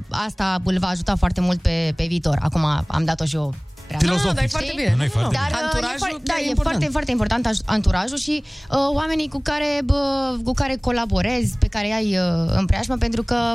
asta îl va ajuta foarte mult pe, pe viitor. Acum am dat-o și eu prea Filozofic. Ah, dar e foarte bine. Nu, e foarte Dar bine. uh, e, Anturajul foarte, chiar da, e e important. foarte, foarte important aj- anturajul și uh, oamenii cu care, bă, cu care colaborezi, pe care ai uh, în preajmă, pentru că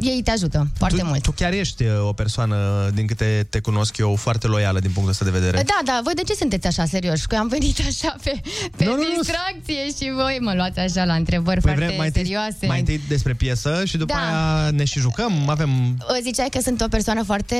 ei te ajută foarte tu, mult. Tu chiar ești uh, o persoană, din câte te cunosc eu, foarte loială din punctul ăsta de vedere. Da, da, voi de ce sunteți așa serioși? Că am venit așa pe, pe Nu, nu, nu. distracție și voi mă luați așa la întrebări Păi foarte vrem mai întâi, serioase. mai întâi despre piesă și după Da. aia ne și jucăm. Avem Ziceai că sunt o persoană foarte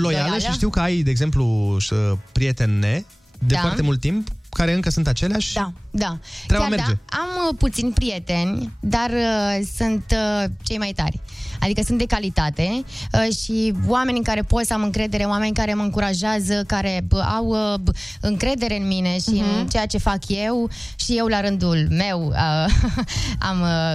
loială și știu că ai, de exemplu, și, uh, prietene de Da. foarte mult timp care încă sunt aceleași. Da, da. Treaba Chiar merge. Da, am uh, puțini prieteni, dar uh, sunt uh, cei mai tari. Adică sunt de calitate uh, și oameni în care pot să am încredere, oameni care mă încurajează, care uh, au uh, b- încredere în mine și Mhm. în ceea ce fac eu și eu la rândul meu uh, am uh,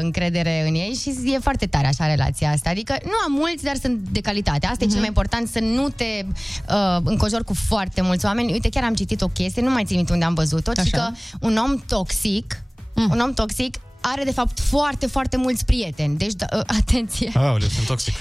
încredere în ei și e foarte tare așa relația asta. Adică nu am mulți, dar sunt de calitate. Asta e cel mai important, să nu te uh, încojori cu foarte mulți oameni. Uite, chiar am citit o chestie, nu mai țin minte unde am văzut-o, ci Așa. că un om toxic, Mm. un om toxic are de fapt foarte, foarte mulți prieteni. Deci, da, uh, atenție. Aoleu, sunt toxic.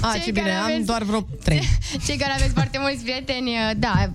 A, Cei ce bine, care am aveți- doar vreo trei. Cei care aveți foarte mulți prieteni, uh, da,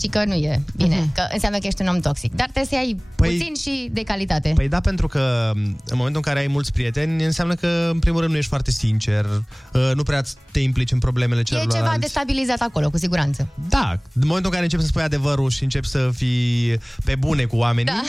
și că nu e bine, Mhm. că înseamnă că ești un om toxic. Dar trebuie să ai Păi- puțin și de calitate. Păi da, pentru că în momentul în care ai mulți prieteni, înseamnă că, în primul rând, nu ești foarte sincer, uh, nu prea te implici în problemele e celorlalți. ceva destabilizat acolo, cu siguranță. Da, în momentul în care începi să spui adevărul și începi să fii pe bune cu oamenii, Da.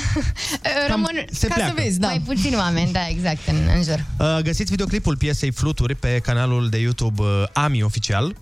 Rămân se ca pleacă. să vezi, da. mai puțini oameni, da, exact, în, în jur. Uh, Găsiți videoclipul piesei Fluturi pe canalul de YouTube uh, Ami Oficial.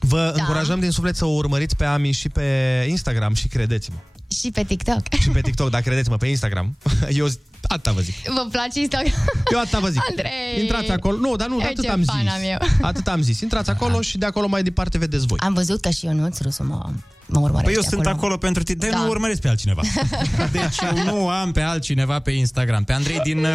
Vă da. încurajăm din suflet să o urmăriți pe Ami și pe Instagram și credeți-mă. Și pe TikTok. Și pe TikTok, dar credeți-mă, pe Instagram. Eu zi- atâta vă zic. Vă place Instagram? Eu atâta vă zic. Andrei! Intrați acolo. Nu, dar nu, E, atât ce am fan zis. am eu. Atât am zis. Intrați acolo și de acolo mai departe vedeți voi. Am văzut că și Ionuț Rusu mă, mă urmărește Păi eu sunt acolo pentru tine, dar Da. nu urmăresc pe altcineva. Deci eu nu am pe altcineva pe Instagram. Pe Andrei din uh,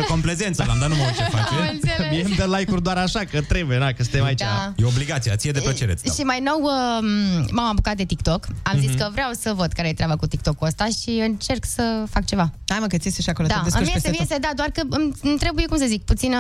Complezență l-am, dar nu mă uit ce face. Mie îmi dă like-uri doar așa, că trebuie, na, că suntem aici. Da. E obligația, ție de plăcere. îți dau. Și mai nou um, m-am apucat de TikTok. Am zis Mhm. că vreau să văd care e treaba cu TikTok-ul ăsta și încerc să fac ceva. Hai mă, că ți și acolo, Da, te îmi descurci iese, peste îmi tot. iese, da, doar că îmi, îmi trebuie, cum să zic, puțină,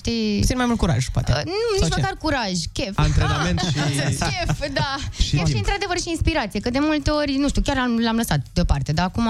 știi... Puțin mai mult curaj, poate. Uh, nu, Sau nici ce? măcar curaj, chef. Antrenament și- chef, da. Și chef și, timp. într-adevăr, și inspirație. Că de multe ori, nu știu, chiar l-am, l-am lăsat deoparte, dar acum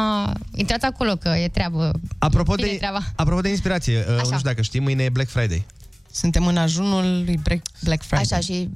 intrați acolo, că e treabă. Apropo Bine de, treaba. apropo de inspirație, uh, nu știu dacă știi, mâine e Black Friday. Suntem în ajunul lui Black, Black Friday. Așa și...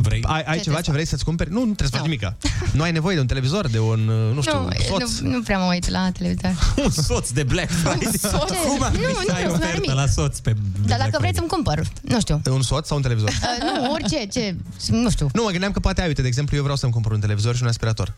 Vrei? Ai, ai Ce ceva te ce vrei să-ți cumperi? Nu, nu trebuie să faci nimic. Nu ai nevoie de un televizor, de un, uh, nu știu, nu, soț. nu, nu prea mă uit la televizor. Un soț de Black Friday. soț? Cum ar Nu, fi nu să vreau ai să ofertă nimic. la soț pe Dar dacă vreți să-mi cumpăr, nu știu. Un soț sau un televizor? Uh, nu, orice, ce, nu știu. Nu, mă gândeam că poate ai, uite, de exemplu, eu vreau să-mi cumpăr un televizor și un aspirator.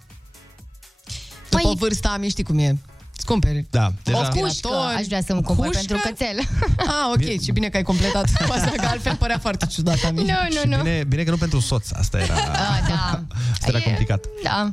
După Păi- vârsta am, știi cum e. Îți cumperi. Da, deja. O cușcă aș vrea să-mi cumpăr Cușcă? pentru cățel. Ah, ok, ce bine că ai completat cu asta, că altfel părea foarte ciudat a mine. Nu, nu, nu. Bine, bine că nu pentru soț, asta era, Ah, da. asta era E- complicat. Da.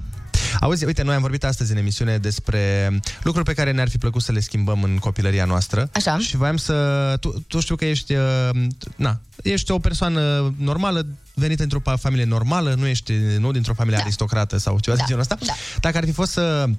Auzi, uite, noi am vorbit astăzi în emisiune despre lucruri pe care ne-ar fi plăcut să le schimbăm în copilăria noastră. Așa. Și voiam să... Tu, tu știu că ești... uh, Na, ești o persoană normală, venită într-o pa- familie normală, nu ești nu dintr-o familie da. aristocrată sau ceva Da, de genul ăsta. da. Dacă ar fi fost să,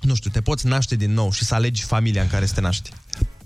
nu știu, te poți naște din nou și să alegi familia în care să te naști.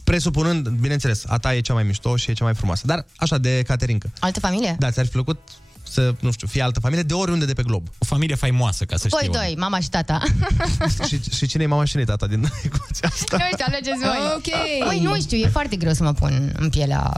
Presupunând, bineînțeles, a ta e cea mai mișto și e cea mai frumoasă. Dar așa, de Caterinca. Altă familie? Da, ți-ar fi plăcut să, nu știu, fie altă familie de oriunde de pe glob. O familie faimoasă, ca să Voi știu. doi, mama și tata. și, și cine e mama și cine e tata din ecuația asta? Uite, alegeți voi. Ok. Păi nu știu, e foarte greu să mă pun în pielea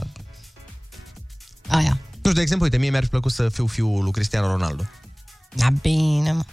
aia. Nu știu, de exemplu, uite, mie mi-ar fi plăcut să fiu fiul lui Cristiano Ronaldo. Da, bine, mă.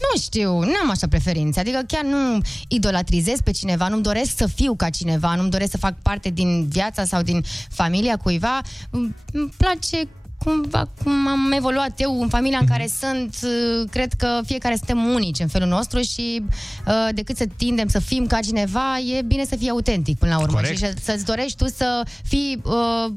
Nu știu, nu am așa preferințe. Adică chiar nu idolatrizez pe cineva, nu-mi doresc să fiu ca cineva, nu-mi doresc să fac parte din viața sau din familia cuiva. Îmi îmi place cumva cum am evoluat eu în familia în care sunt, uh, cred că fiecare suntem unici în felul nostru și uh, decât să tindem să fim ca cineva, e bine să fii autentic până la urmă Corect. și să- să-ți dorești tu să fii uh,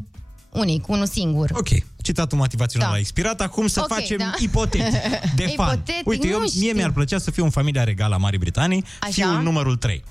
unic, unul singur. Ok, citatul motivațional Da. a expirat, acum să Ok, facem da. ipotetic. De fan. Ipotetic, Uite, eu, nu mie știu. mi-ar plăcea să fiu în familia regală a Marii Britanii, Așa? fiul numărul 3.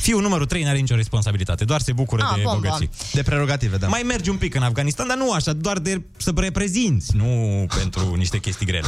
Fiul numărul 3 n-are nicio responsabilitate, doar se bucură Ah, de bombă. bogății. De prerogative, da. Mai mergi un pic în Afganistan, dar nu așa, doar de să reprezinți, nu pentru niște chestii grele.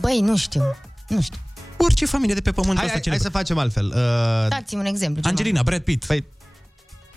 Băi, nu știu, nu știu. Orice familie de pe pământul Hai, ăsta hai, hai să facem altfel. Uh, Dați-mi un exemplu. ceva. Angelina, Brad Pitt. Păi,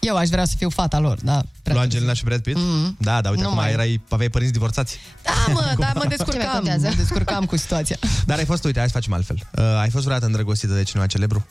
Eu aș vrea să fiu fata lor, da. lui Angelina și Brad Pitt? Mhm. Da, da, uite, Nu acum mai- erai, aveai părinți divorțați. Da, mă, dar mă Ce mai descurcam, contează? mă descurcam cu situația. Dar ai fost, uite, hai să facem altfel. Uh, ai fost vreodată îndrăgostită de cineva celebru?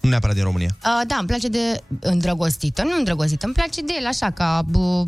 Nu neapărat din România. Uh, da, îmi place de îndrăgostită, nu îndrăgostită, îmi place de el așa, ca bă,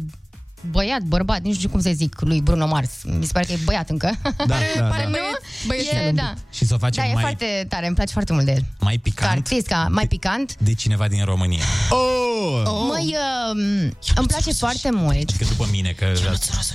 băiat, bărbat, nici nu știu cum să zic lui Bruno Mars. Mi se pare că e băiat încă. Da, da, pare da. băiet, băiețel e, un da. Și să o facem Da, e mai, foarte tare, îmi place foarte mult de el. mai Ca picant artist, ca mai picant. de cineva din România. Oh! Măi, uh, îmi place foarte mult. Adică după mine, că...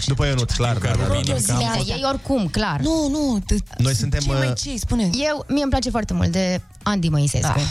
După Ionuț, clar, da, da, da. Da, ei oricum, clar. Nu, nu. Noi suntem... Ce mai uh, ce spune? Eu, mie îmi place foarte mult de Andy Moisescu. Ah,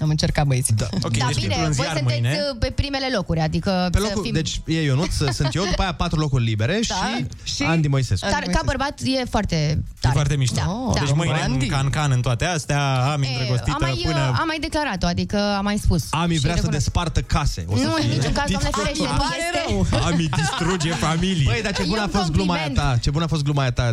am încercat băieții. Da. Ok, da, deci bine, într-un voi ziar sunteți mâine... uh, pe primele locuri, adică Pe să locul, fim... deci e Ionuț, sunt eu, după aia patru locuri libere Da, și, și- Andy Moisescu. Dar ca bărbat e foarte E tare. foarte mișto. Da, deci da. mâine Andy. în can-can în toate astea, am E, îndrăgostită am mai, uh, până... am mai declarat-o, adică am mai spus. Ami Și vrea să recunosc. despartă case. O să Nu, în fie- niciun caz, doamne ferește, nu este. Ami distruge familii. Băi, dar ce E bună a un fost gluma aia compliment. ta. Ce bună a fost gluma aia ta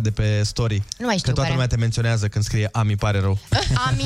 de pe story. Nu mai Că știu toată care. lumea te menționează când scrie Ami pare rău. Ami,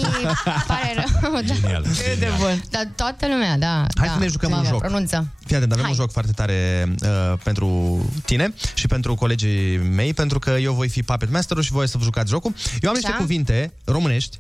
pare rău. Da. Genial, genial. bun. Dar toată lumea, da. Hai da, să ne jucăm da, un joc. Pronunță. Fii atent, avem Hai. un joc foarte tare uh, pentru tine și pentru colegii mei, pentru că eu voi fi puppet master și voi să vă jucați jocul. Eu am niște Așa. cuvinte românești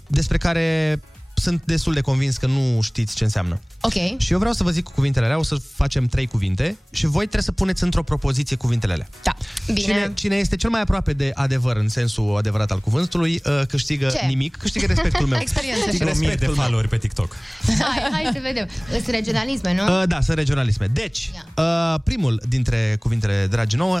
despre care sunt destul de convins că nu știți ce înseamnă. Ok. Și eu vreau să vă zic cu cuvintele alea, o să facem trei cuvinte și voi trebuie să puneți într-o propoziție cuvintele alea. Da. Bine. Cine, cine este cel mai aproape de adevăr în sensul adevărat al cuvântului, uh, câștigă Ce? nimic, câștigă respectul meu. Experiență. Câștigă Vreo mie de respectul meu. followeri pe TikTok. Hai, hai să vedem. Sunt regionalisme, nu? Uh, da, sunt regionalisme. Deci, uh, primul dintre cuvintele dragi nouă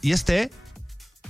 este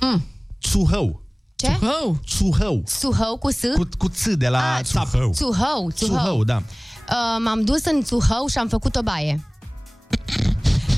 Mm. Tsuhău. Ce? Oh. Tsuhău. Suhău cu S? Cu, cu ț de la Ah, țap. Tsuhău. Suhău, Tsuhău, Suhău. da. Uh, m-am dus în Suhău și am făcut o baie.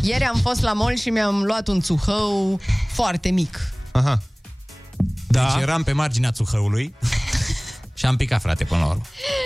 Ieri am fost la mall și mi-am luat un țuhău foarte mic. Aha. Da. Deci eram pe marginea țuhăului și am picat, frate, până la urmă.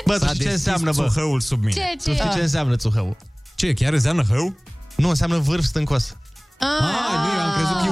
Bă, tu S-a știi ce deschis înseamnă, bă? țuhăul sub mine. Ce, Tu ce? știi ce înseamnă țuhău? Ce, chiar înseamnă hău? Nu, înseamnă vârf stâncos. Ah, nu, eu am crezut că e un hău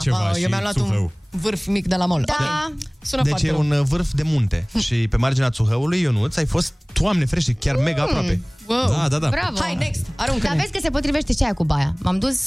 ceva Ah, și Eu mi-am luat țuhău. un vârf mic de la mall. Da. Ok. Sună Deci foarte e rău. un uh, vârf de munte. și pe marginea țuhăului, Ionuț, ai fost, Doamne frește, chiar mega aproape. Wow. Da, da, da. Bravo. Hai, next. Aruncă Dar vezi că se potrivește și aia cu baia. M-am dus...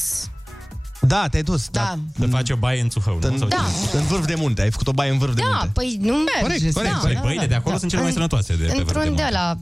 Da, te-ai dus. Da. Să faci o baie în țuhău, nu? În, Sau Da. ce? în vârf de munte. Ai făcut o baie în vârf de Da, munte. păi nu Corect, corect, da. corect. Băile Păi, de acolo sunt cele mai sănătoase de pe Într-un verde de la...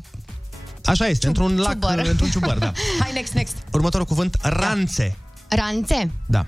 Așa este, într-un lac, ciubăr. într-un ciubăr, da. Hai, next, next. Următorul cuvânt, ranțe. Ranțe. Da.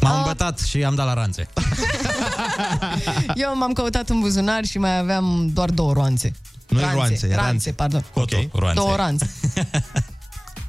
M-am îmbătat și am dat la ranțe. Eu m-am căutat în buzunar și mai aveam doar două roanțe. Nu e roanțe, e ranțe, ranțe. pardon. Ok, roanțe. Două ranțe.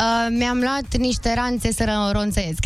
Uh, mi-am luat niște ranțe să ră- ronțăiesc.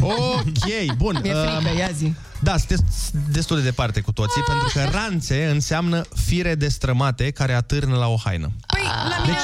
Ok, bun. Mi-e frică, ia zi. Da, sunteți destul de departe cu toții, pentru că ranțe înseamnă fire destrămate care atârnă la o haină. Păi, la mine...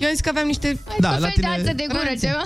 Eu am zis că aveam niște... Da, Cu la fel tine- de alță de gură, ranțe. ceva.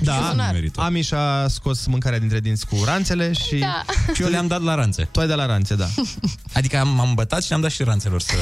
Da, buzunar. merită. Amiș și-a scos mâncarea dintre dinți cu ranțele și... Da. Și eu le-am dat la ranțe. Tu ai de la ranțe, da. Adică am, m-am îmbătat și le-am dat și ranțelor să,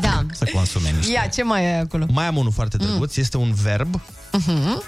Da. să consume niște. Ia, ce mai e acolo? Mai am unul foarte drăguț, este un verb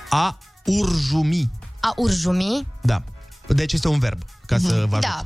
a urjumi. A urjumi. Da. Deci este un verb, ca să vă ajut. Da.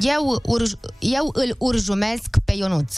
Eu, urj, eu îl urjumesc pe Ionuț.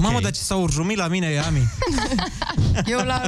Mamă, dar ce s-a urjumit la mine, Ami? Eu la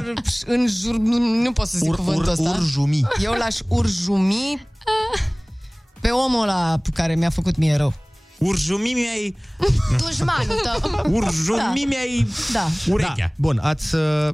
în jur, nu, nu pot să zic Ur, cuvântul ur, ăsta. urjumi. Eu l-aș urjumi pe omul ăla care mi-a făcut mie rău. Urjumi mi-ai... Dușmanul tău. Urjumi mi-ai... Da. Urechea. Da. Bun, ați... uh,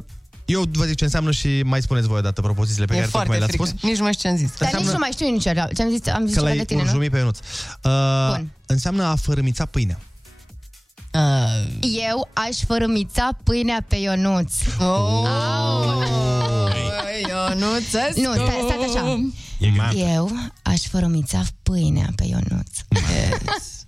Eu vă zic ce înseamnă și mai spuneți voi odată propozițiile pe E care tocmai foarte le-ați frică. spus. Nici nu mai știu ce am zis. Dar nici Înseamnă- nu mai știu nici ce am zis, am zis Că ceva l-ai de tine, nu? urjumi pe Ionuț. Uh, Bun. înseamnă a fărâmița pâinea. Uh, Eu aș fărâmița pâinea pe Ionuț. oh, Ionuțescu. Nu, stai, stai așa. E gândit. Eu aș fărâmița pâinea pe Ionuț.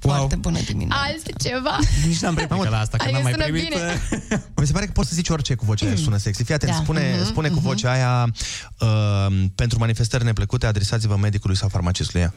Foarte bună dimineața. Altceva. Nici n-am replică la asta, că Adică n-am mai sună primit. bine. Mi se pare că poți să zici orice cu vocea aia, sună sexy. Fii atent, Da. spune, spune cu vocea aia uh, pentru manifestări neplăcute, adresați-vă medicului sau farmacistului.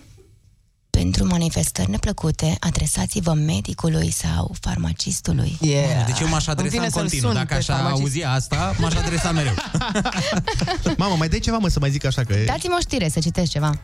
Ia. Pentru manifestări neplăcute, adresați-vă medicului sau farmacistului. Yeah. Deci eu m-aș Îmi adresa vine în să-l continuu. sun Dacă pe aș farmacist. auzi asta, m-aș adresa mereu. Mamă, mai dai ceva, mă, să mai zic așa că... e- Dați-mi o știre să citesc ceva.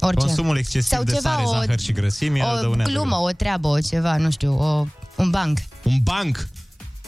Orice. Consumul excesiv Sau de ceva, sare, o- zahăr și grăsimi o dăunează glumă, o treabă, o ceva, nu știu, o, un banc. Un banc.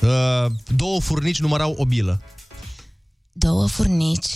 Uh, două furnici numărau o bilă. Două furnici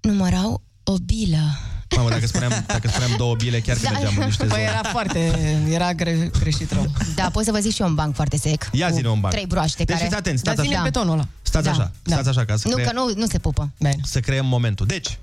numărau o bilă. Mamă, dacă spuneam, dacă spuneam două bile, chiar că Da. mergeam în niște Păi zone. era foarte, era gre, greșit rău. Da, pot să vă zic și eu un banc foarte sec. Ia cu zine un banc. Trei broaște Deci care... fiți atenți, Dar stați ține așa. pe tonul ăla. Stați Da, așa, da. stați așa, ca să, Nu, crea- că nu, nu se pupă. Bine. să creăm momentul. Deci,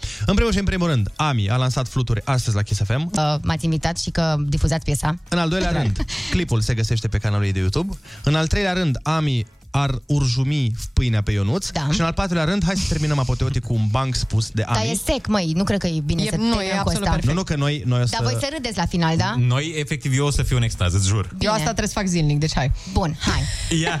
În primul și în primul rând, Ami a lansat fluturi astăzi la Kiss FM. Uh, m-ați invitat și că difuzați piesa. În al doilea rând, clipul se găsește pe canalul ei de YouTube. În al treilea rând, Ami ar urjumi pâinea pe Ionuț. Da. Și în al patrulea rând, hai să terminăm apoteotic cu un banc spus de Ami. Dar e sec, măi, nu cred că e bine E- să nu, e terminăm cu absolut asta. Nu, nu, că noi, noi o să... Dar voi să râdeți la final, da? Noi, efectiv, eu o să fiu în extaz, îți jur. Eu asta trebuie să fac zilnic, deci hai. Bun, hai. Ia,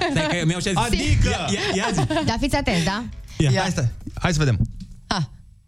stai că mi-au și Adică... Ia, ia, ia zi. Dar fiți atenți, da? Ia. Hai, stai. hai să vedem.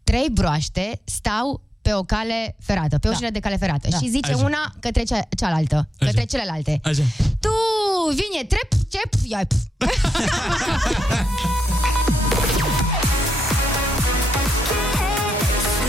Trei broaște stau pe o cale ferată, pe o șină de cale ferată Da. și zice Așa. una către cea, cealaltă, către celelalte. Așa. Tu vine trep, cep, ia.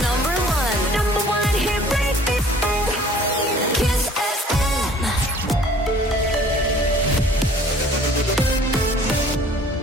Number one. Number one hit radio. Kiss FM.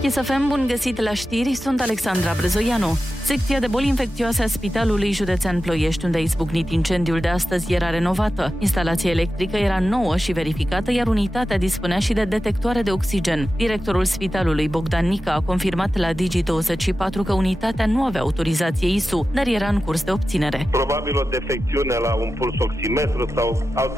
Chisafem, bun găsit la știri, sunt Alexandra Brezoianu. Secția de boli infecțioase a Spitalului Județean Ploiești, unde a izbucnit incendiul de astăzi, era renovată. Instalația electrică era nouă și verificată, iar unitatea dispunea și de detectoare de oxigen. Directorul spitalului, Bogdan Nica, a confirmat la Digi24 că unitatea nu avea autorizație ISU, dar era în curs de obținere. Probabil o defecțiune la un puls oximetru sau alt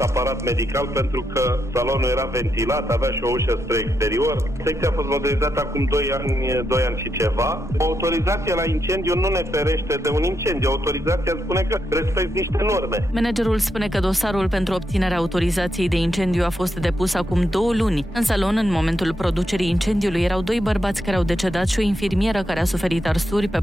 aparat medical pentru că salonul era ventilat, avea și o ușă spre exterior. Secția a fost modernizată acum 2 ani, 2 ani și ceva. O autorizație la incendiu nu ne ferește de un incendiu. Autorizația spune că respect niște norme. Managerul spune că dosarul pentru obținerea autorizației de incendiu a fost depus acum două luni. În salon, în momentul producerii incendiului, erau doi bărbați care au decedat și o infirmieră care a suferit arsuri pe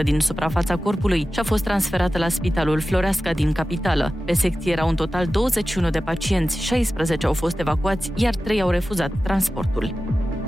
40% din suprafața corpului și a fost transferată la Spitalul Floreasca din capitală. Pe secție erau în total 21 de pacienți, 16 au fost evacuați, iar 3 au refuzat transportul.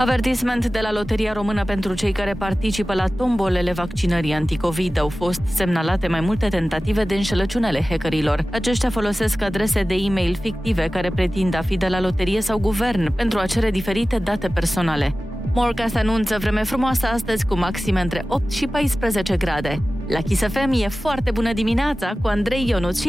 Avertisment de la Loteria Română pentru cei care participă la tombolele vaccinării anticovid. Au fost semnalate mai multe tentative de înșelăciunele hackerilor. Aceștia folosesc adrese de e-mail fictive care pretind a fi de la loterie sau guvern pentru a cere diferite date personale. Morca se anunță vreme frumoasă astăzi cu maxime între 8 și 14 grade. La Kiss FM e foarte bună dimineața cu Andrei Ionuț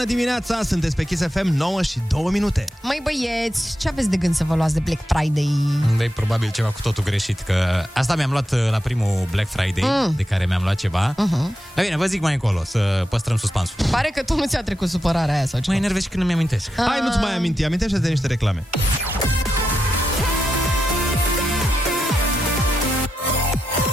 bună dimineața, sunteți pe Kiss FM 9 și 2 minute. Măi băieți, ce aveți de gând să vă luați de Black Friday? Unde e probabil ceva cu totul greșit, că asta mi-am luat uh, la primul Black Friday, Mm. de care mi-am luat ceva. Uh-huh. Dar bine, vă zic mai încolo, să păstrăm suspansul. Pare că tu nu ți-a trecut supărarea aia sau ceva. Mă enervezi când îmi amintesc. Hai, nu-ți mai aminti, amintește-te de niște reclame.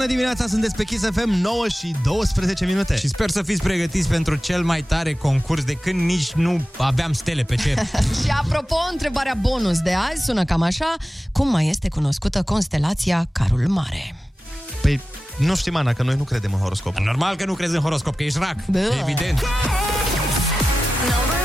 Bună dimineața, sunteți pe Kiss FM 9 și 12 minute. Și sper să fiți pregătiți pentru cel mai tare concurs de când nici nu aveam stele pe cer. Și apropo, întrebarea bonus de azi sună cam așa. Cum mai este cunoscută constelația Carul Mare? Păi, nu știm, Ana, că noi nu credem în horoscop. Normal că nu crezi în horoscop, că ești rac. Da. Evident. Number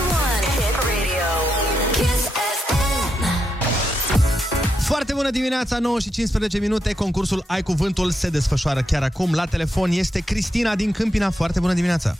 bună dimineața, 9 și 15 minute. Concursul Ai Cuvântul se desfășoară chiar acum. La telefon este Cristina din Câmpina. Foarte bună dimineața.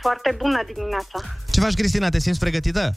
Foarte bună dimineața. Ce faci, Cristina? Te simți pregătită?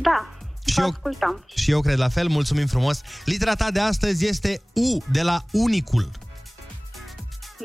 Da, Și vă eu- ascultam. Și eu cred la fel, mulțumim frumos. Litera ta de astăzi este U de la unicul.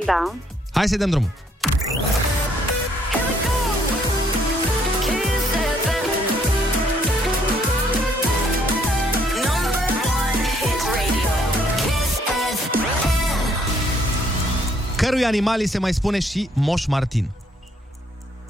Da. Hai să dăm drumul. Cărui animal îi se mai spune și Moș Martin?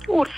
Urs.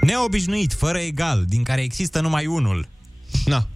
Neobișnuit, fără egal, din care există numai unul. Na,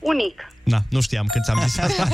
Unic. na, nu știam când ți-am zis asta.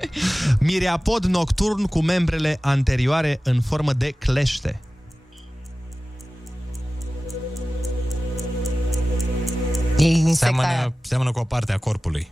Miriapod nocturn cu membrele anterioare în formă de clește. E insecta aia. Seamănă, seamănă cu o parte a corpului.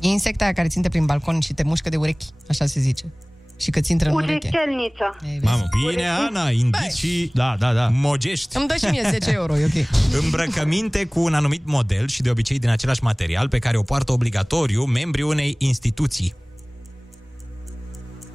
E insecta aia care ținte prin balcon și te mușcă de urechi, așa se zice. Și că ți intră în ureche. Urichelniță. Mamă, bine, Ana, indicii da, da, da. mogești. Îmi dă și mie 10 euro, e ok. Îmbrăcăminte cu un anumit model și de obicei din același material pe care o poartă obligatoriu membrii unei instituții.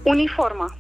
Uniformă.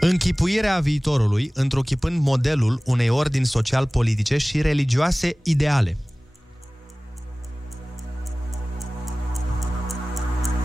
Închipuirea viitorului, întruchipând modelul unei ordini social-politice și religioase ideale.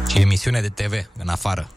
Și emisiune de TV în afară.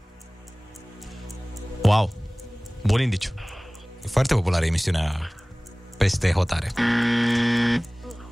Wow! Bun indiciu. E foarte populară emisiunea peste hotare.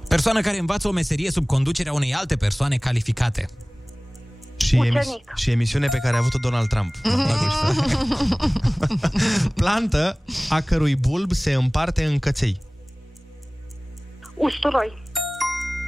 Persoană care învață o meserie sub conducerea unei alte persoane calificate. Și, emis- și emisiune pe care a avut-o Donald Trump. Plantă a cărui bulb se împarte în căței. Usturoi.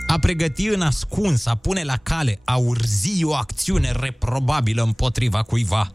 A pregăti în ascuns, a pune la cale, a urzi o acțiune reprobabilă împotriva cuiva.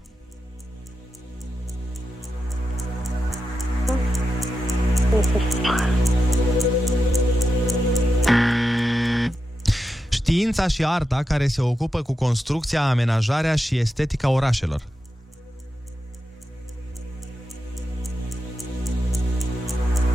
Știința și arta care se ocupă cu construcția, amenajarea și estetica orașelor.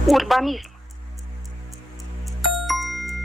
Urbanism.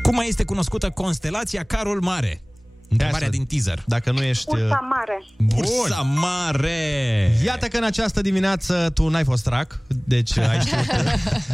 Cum mai este cunoscută constelația Carol Mare? Întrebarea din teaser. Dacă nu ești... Ursa mare. Ursa Mare! Iată că în această dimineață tu n-ai fost rac, deci ai știut,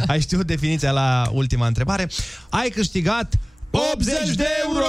ai știut definiția la ultima întrebare. Ai câștigat 80 de euro!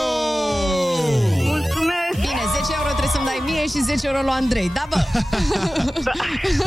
Mulțumesc! Bine, 10 euro trebuie să-mi dai mie și 10 euro lui Andrei. Da, bă!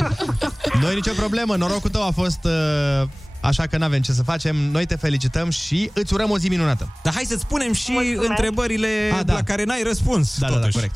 Noi nicio problemă, norocul tău a fost uh, așa că n-avem ce să facem. Noi te felicităm și îți urăm o zi minunată. Dar hai să spunem și Mulțumesc. întrebările A, da. la care n-ai răspuns. Da, da, da, totuși. corect.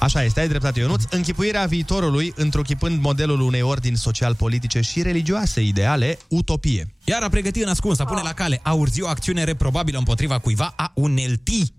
Așa este, ai dreptate, Ionuț. Închipuirea viitorului, întruchipând modelul unei ordini social-politice și religioase ideale, utopie. Iar a pregăti în ascuns, a pune la cale, a urzi o acțiune reprobabilă împotriva cuiva, a unelti.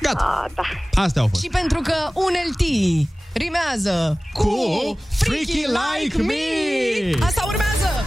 Gata. A, da. Astea au fost. Și pentru că unelti rimează cu, Cu Freaky Like Me. Asta urmează!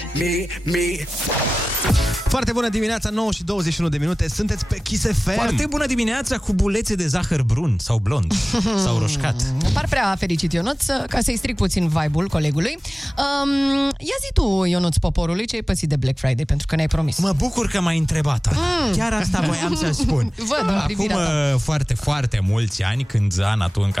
Me, me. Foarte bună dimineața, 9 și 21 de minute. Sunteți pe Kiss FM. Foarte bună dimineața cu bulețe de zahăr brun sau blond sau roșcat. Par prea fericit Ionuț, ca să-i stric puțin vibe-ul colegului. Um, ia zi tu, Ionuț Poporului, ce ai pățit de Black Friday, pentru că ne-ai promis. Mă bucur că m-ai întrebat. Mm. Chiar asta voiam să spun. Văd în Acum privirea ta. uh, foarte, foarte mulți ani, când Ana, tu încă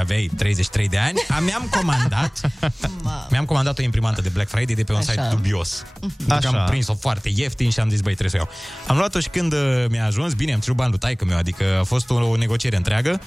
aveai 33 de ani, am- mi-am comandat mi-am comandat o imprimantă de Black Friday de pe un Așa. site dubios. Așa. Așa. Am prins-o foarte ieftin și am zis, băi, trebuie să o iau. Am luat-o și când uh, mi-a ajuns, bine, am cerut bani lui taică meu, adică a fost o, o negociere întreagă.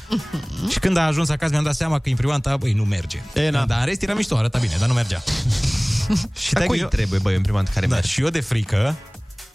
și când a ajuns acasă, mi-am dat seama că imprimanta, băi, nu merge. E, na. Dar în rest era mișto, arăta bine, dar nu mergea. și Dar taică cui trebuie, băi, imprimantă care da, merge? și eu de frică,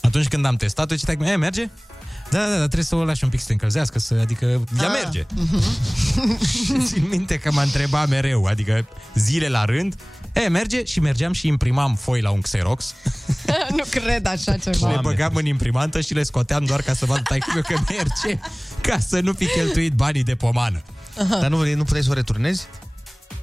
atunci când am testat-o, ce e, merge? Da, da, da, trebuie să o lași un pic să se încălzească, să, adică ea Ah. merge. și țin minte că m-a întrebat mereu, adică zile la rând, e, merge și mergeam și imprimam foi la un Xerox, nu cred așa ceva. le băgam în imprimantă și le scoteam doar ca să văd taică că merge, ca să nu fi cheltuit banii de pomană. Dar nu, nu puteai să o returnezi?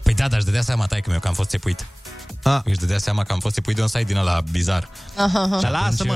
Păi da, dar își dădea seama taică meu că am fost țepuit. Ah. Își dădea seama că am fost țepuit de un site din ăla bizar. Aha, aha. Și Dar lasă, atunci, mă.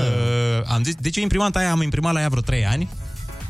uh, Am zis, deci eu imprimanta aia am imprimat la ea vreo 3 ani.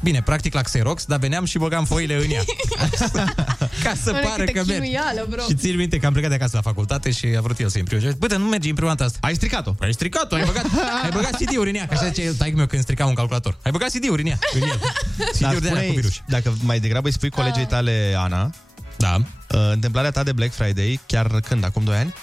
Bine, practic la Xerox, dar veneam și băgam foile în ea. Ca să Doamne, pară câtă că merge. chinuială, bro. Și țin minte că am plecat de acasă la facultate și a vrut el să imprime. Și a zis, Bă, dar nu merge imprimanta asta. Ai stricat-o. Ai stricat-o, ai băgat, ai băgat CD-uri în ea, că așa zice taică meu când stricam un calculator. Ai băgat CD-uri în ea, în el. Dar CD-uri de alea cu spune virus. dacă mai degrabă îi spui colegei tale, Ana, Da. uh, întâmplarea ta de Black Friday, chiar când, acum 2 ani?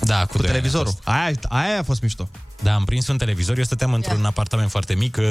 Da, cu, Cu doi ani a televizorul. fost. Aia, aia a fost mișto. Da, am prins un televizor. Eu stăteam într-un apartament foarte mic uh,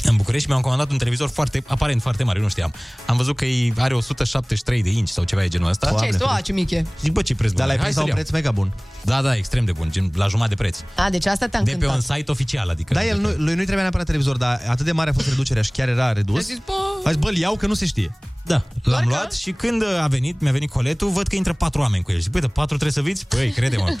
în București și mi-am comandat un televizor foarte, aparent foarte mare, nu știam. Am văzut că e, are 173 de inci sau ceva de genul ăsta. Ce ai tu? A, ce mic e. Zic, bă, ce preț bun. Dar l-ai Hai prins la să-l un iau. preț mega bun. Da, da, extrem de bun, gen la jumătate de preț. A, deci asta te-a De pe încântat. un site oficial, adică. Da, el nu, lui nu-i trebuia neapărat televizor, dar atât de mare a fost reducerea și chiar era redus. A zis, bă, A zis, bă, îl iau că nu se știe. Da, l-am luat și când a venit, mi-a venit coletul, văd că intră patru oameni cu el. Zic, băi, de patru trebuie să viți? Păi, crede-mă,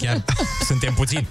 chiar suntem puțini.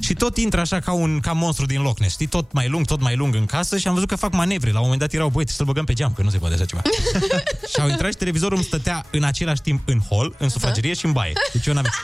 Și tot intră așa ca un ca monstru din Loch Ness, știi? Tot mai lung, tot mai lung în casă și am văzut că fac manevre. La un moment dat erau, băi, trebuie să-l băgăm pe geam, că nu se poate așa ceva. și au intrat și televizorul îmi stătea în același timp în hol, în sufragerie și în baie. Deci eu n-aveam.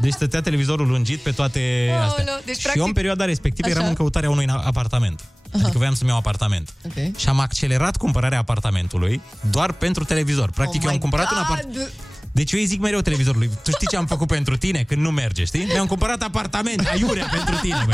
Deci stătea televizorul lungit pe toate Aoleu, astea. deci, și practic- eu în perioada respectivă Așa. eram în căutarea unui apartament. Adică voiam să-mi iau apartament. Ok. Și am accelerat cumpărarea apartamentului doar pentru televizor. Practic, Oh eu am my cumpărat un God! apartament. Deci eu îi zic mereu televizorului, tu știi ce am făcut pentru tine când nu merge, știi? Mi-am cumpărat apartament, aiurea pentru tine, bă.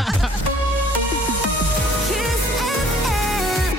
Kiss FM.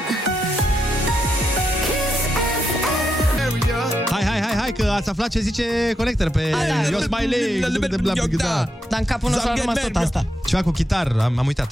Kiss Stai că ați aflat ce zice Connector pe da. Yo Smiley. Da. Dar în capul nostru a rămas tot asta. Ceva cu chitar, am, am uitat.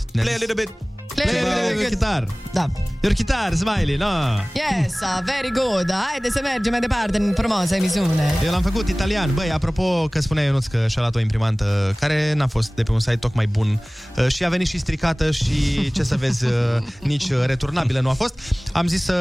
Ne-a Play a zis. little bit. Play a chitar. Da. Your chitar, Smiley, no. Yes, uh, very good. Haide să mergem mai departe în frumoasa emisiune. Eu l-am făcut italian. Băi, apropo că spunea Ionuț că și-a luat o imprimantă care n-a fost de pe un site tocmai bun uh, și a venit și stricată și, ce să vezi, uh, nici uh, returnabilă nu a fost. Am zis să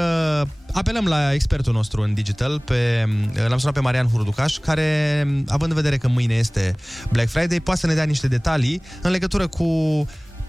apelăm la expertul nostru în digital, pe, uh, l-am sunat pe Marian Hurducaș, care, având în vedere că mâine este Black Friday, poate să ne dea niște detalii în legătură cu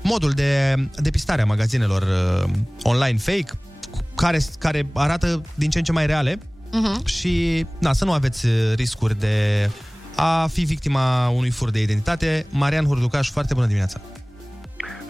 modul de depistare a magazinelor uh, online fake, care, care arată din ce în ce mai reale Mhm. și na, să nu aveți uh, riscuri de a fi victima unui fur de identitate. Marian Hurducaș, foarte bună dimineața!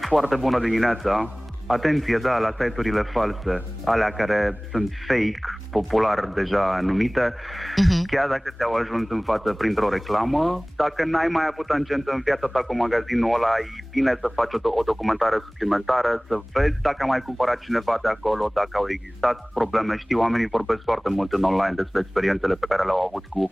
Foarte bună dimineața! Atenție, da, la site-urile false, alea care sunt fake, popular deja numite, Mhm. chiar dacă te-au ajuns în față printr-o reclamă, dacă n-ai mai avut tangență în viața ta cu magazinul ăla, e bine să faci o, do- o documentare suplimentară, să vezi dacă a mai cumpărat cineva de acolo, dacă au existat probleme. Știi, oamenii vorbesc foarte mult în online despre experiențele pe care le-au avut cu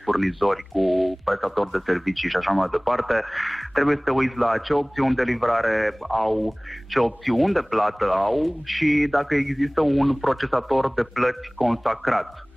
furnizori, cu prestatori de servicii și așa mai departe. Trebuie să te uiți la ce opțiuni de livrare au, ce opțiuni de plată au și dacă există un procesator de plăți consacrat.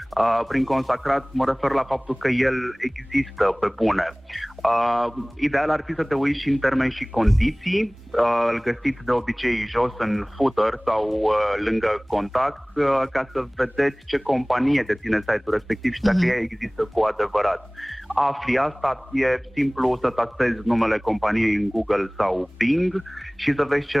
Uh, prin consacrat mă refer la faptul că el există pe bune. Uh, ideal ar fi să te uiți și în termeni și condiții. Uh, îl găsiți de obicei jos în footer sau uh, lângă contact uh, ca să vedeți ce companie deține site-ul respectiv și dacă ea există cu adevărat. Afli asta, e simplu să tastezi numele companiei în Google sau Bing și să vezi ce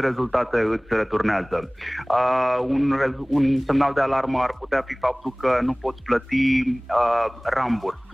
rezultate îți returnează. Uh, un, rez- un semnal de alarmă ar putea fi faptul că nu poți plăti uh, ramburs.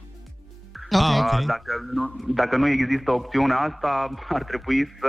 Ah, Uh, Dacă, nu, dacă nu există opțiunea asta, ar trebui să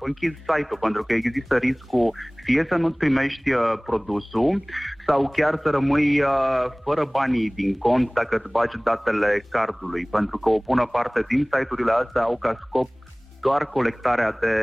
închizi site-ul, pentru că există riscul fie să nu-ți primești uh, produsul sau chiar să rămâi uh, fără banii din cont dacă îți bagi datele cardului, pentru că o bună parte din site-urile astea au ca scop doar colectarea de,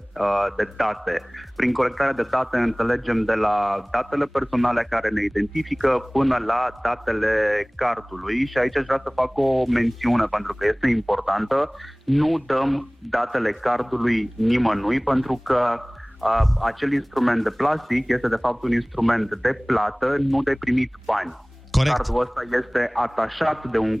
uh, de date. Prin colectarea de date înțelegem de la datele personale care ne identifică până la datele cardului și aici aș vrea să fac o mențiune pentru că este importantă. Nu dăm datele cardului nimănui pentru că uh, acel instrument de plastic este de fapt un instrument de plată, nu de primit bani. Corect. Cardul ăsta este atașat de un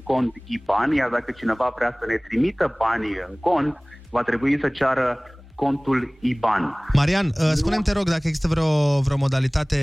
cont IBAN, iar dacă cineva vrea să ne trimită banii în cont, va trebui să ceară contul IBAN. Marian, uh, spune-mi, te rog, dacă există vreo, vreo modalitate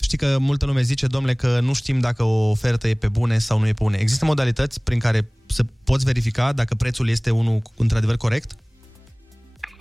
Știi că multă lume zice, domnule, că nu știm dacă o ofertă e pe bune sau nu e pe bune. Există modalități prin care să poți verifica dacă prețul este unul într-adevăr corect?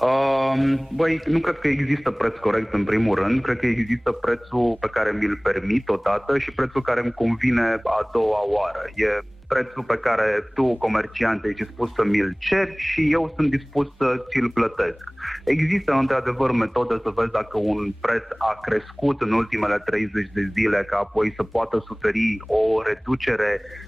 Um, băi, nu cred că există preț corect în primul rând. Cred că există prețul pe care mi-l permit odată și prețul care îmi convine a doua oară. E prețul pe care tu, comerciant, ești dispus să mi-l ceri și eu sunt dispus să ți-l plătesc. Există, într-adevăr, metode să vezi dacă un preț a crescut în ultimele 30 de zile, ca apoi să poată suferi o reducere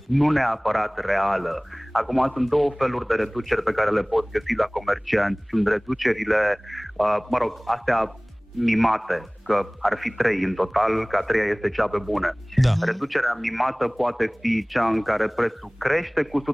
nu neapărat reală. Acum sunt două feluri de reduceri pe care le poți găsi la comercianți. Sunt reducerile, uh, mă rog, astea mimate, că ar fi trei în total, că a treia este cea pe bune. Da. Reducerea mimată poate fi cea în care prețul crește cu 100%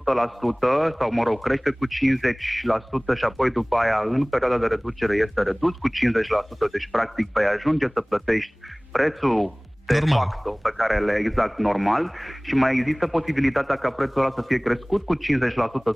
sau, mă rog, crește cu 50% și apoi după aia, în perioada de reducere, este redus cu 50%, deci practic vei ajunge să plătești prețul de normal. facto pe care le exact normal și mai există posibilitatea ca prețul ăla să fie crescut cu 50%,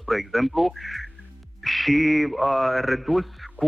spre exemplu, și uh, redus cu,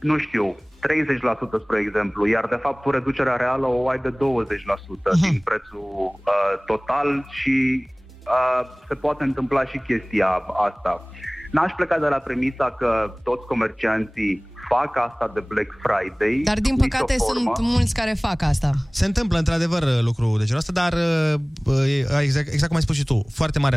nu știu, 30% spre exemplu, iar de fapt tu reducerea reală o ai de 20% uh-huh. din prețul uh, total și uh, se poate întâmpla și chestia asta. N-aș pleca de la premisa că toți comercianții fac asta de Black Friday. Dar din sub nicio păcate formă. sunt mulți care fac asta. Se întâmplă într-adevăr lucru de genul ăsta, dar uh, exact, exact cum ai spus și tu, foarte mare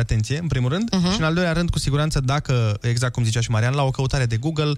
atenție, în primul rând, Mhm. uh-huh. și în al doilea rând, cu siguranță, dacă, exact cum zicea și Marian, la o căutare de Google,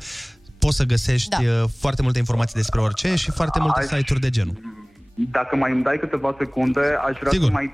poți să găsești Da. da. foarte multe informații despre orice și foarte multe Aș- site-uri de genul. Dacă mai îmi dai câteva secunde, aș vrea Sigur. să mai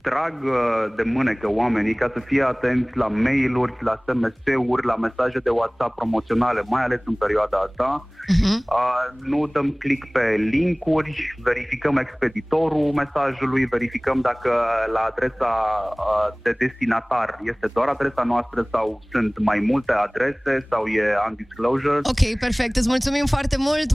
trag uh, de mânecă oamenii ca să fie atenți la mail-uri, la SMS-uri, la mesaje de WhatsApp promoționale, mai ales în perioada asta. Uh, nu dăm click pe linkuri, verificăm expeditorul mesajului, verificăm dacă la adresa uh, de destinatar este doar adresa noastră sau sunt mai multe adrese sau e undisclosure. Ok, perfect. Îți mulțumim foarte mult,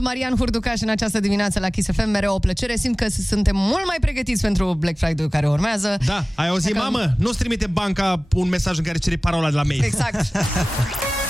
Marian Hurducaș, în această dimineață la Kiss FM. Mereu o plăcere. Simt că suntem mult mai pregătiți pentru Black Friday care urmează. Da, ai auzit, Dacă- mamă? Nu-ți trimite banca un mesaj în care cere parola de la mail. Exact.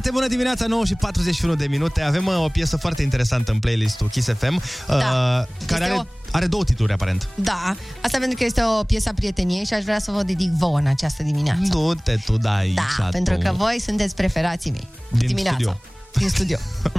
Foarte bună dimineața, 9 și 41 de minute. Avem uh, o piesă foarte interesantă în playlistul Kiss FM, uh, care Este are, o- are două titluri, aparent. Da, asta pentru că este o piesă a prieteniei și aș vrea să vă dedic vouă în această dimineață. Du-te tu, da, aici, Da, pentru tu. că voi sunteți preferații mei. Din dimineața. studio. Din studio.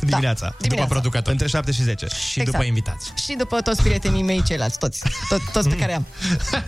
Dimineața. Dimineața. După producător. Între 7 și 10. Și Exact. după invitați. Și după toți prietenii mei ceilalți, toți. Tot, toți pe care am.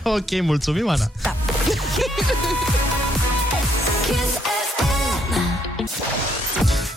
ok, mulțumim, Ana. Da.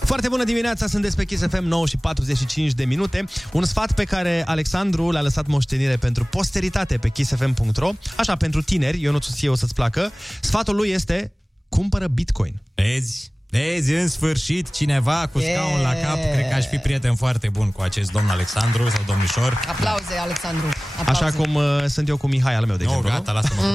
Foarte bună dimineața, sunt pe Kiss FM 9 și 45 de minute. Un sfat pe care Alexandru l-a lăsat moștenire pentru posteritate pe kissfm.ro. Așa, pentru tineri, eu nu ție o să-ți placă. Sfatul lui este cumpără Bitcoin. Vezi? Vezi, în sfârșit, cineva cu scaun la cap, cred că aș fi prieten foarte bun cu acest domn Alexandru sau domnișor. Aplauze, Alexandru. Aplauze. Așa cum uh, sunt eu cu Mihai al meu, de No, exemplu. gata, lasă-mă.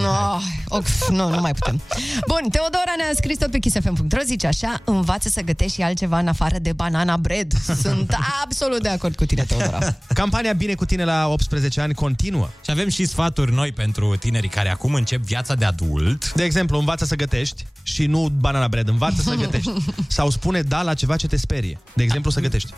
No, of, nu, nu mai putem. Bun, Teodora ne-a scris tot pe kissfm.ro, zice așa, învață să gătești și altceva în afară de banana bread. Sunt absolut de acord cu tine, Teodora. Campania Bine cu tine la 18 ani continuă. Și avem și sfaturi noi pentru tinerii care acum încep viața de adult. De exemplu, învață să gătești și nu banana bread, învață să gătești. Sau spune da la ceva ce te sperie. De exemplu, să gătești.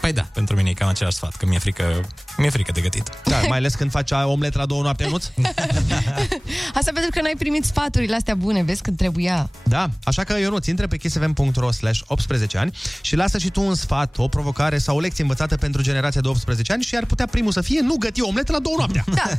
Păi da, pentru mine e cam același sfat, că mi-e frică, mi-e frică de gătit. Da, mai ales când faci omlet la două noapte, nuț? Asta pentru că n-ai primit sfaturile astea bune, vezi când trebuia. Da, așa că eu nu intră pe kissfm.ro slash 18 ani și lasă și tu un sfat, o provocare sau o lecție învățată pentru generația de 18 ani și ar putea primul să fie nu găti omlete la două noaptea. Da.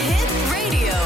Hit radio.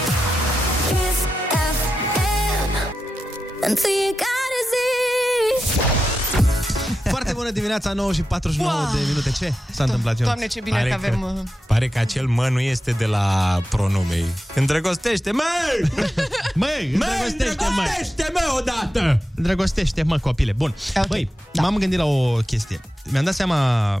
Bună dimineața, 9 și 49 de minute. Ce s-a întâmplat, Ionuț? Doamne, ce bine Pare că avem... că- uh, Pare că acel mă nu este de la pronumei. Îndrăgostește, mă! Măi, îndrăgostește, mă! Îndrăgostește, mă, odată! Îndrăgostește, mă, copile. Bun. Ok, Băi, da. m-am gândit la o chestie. Mi-am dat seama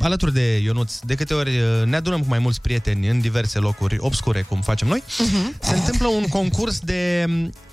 alături de Ionuț, de câte ori uh, ne adunăm cu mai mulți prieteni în diverse locuri obscure, cum facem noi, Mhm. se întâmplă un concurs de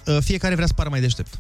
uh, fiecare vrea să pară mai deștept.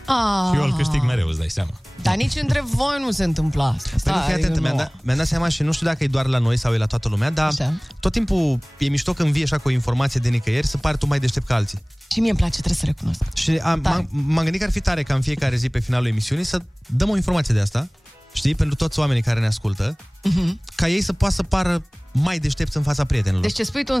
Ah, Și eu îl câștig mereu, îți dai seama. Dar nici între voi nu se întâmplă asta. Păi nu, Stai, fii atent, nu. mi-am dat, mi-am dat seama și nu știu dacă e doar la noi sau e la toată lumea, dar Așa. tot timpul e mișto când vii așa cu o informație de nicăieri să pari tu mai deștept ca alții. Și mie îmi place, trebuie să recunosc. Și am, m-am, m-am gândit că ar fi tare ca în fiecare zi pe finalul emisiunii să dăm o informație de asta, știi, pentru toți oamenii care ne ascultă, Mhm. ca ei să poată să pară mai deștepți în fața prietenilor. Deci ce spui tu în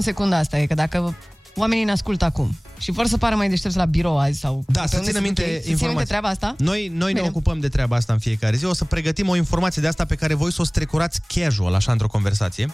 secunda asta e că dacă oamenii ne ascultă acum și vor să pară mai deștepți la birou azi sau... Da, pe să unde ținem se minte duc ei, să ținem minte informații. treaba asta? Noi, noi ne Bine. ocupăm de treaba asta în fiecare zi. O să pregătim o informație de asta pe care voi să o strecurați casual, așa, într-o conversație.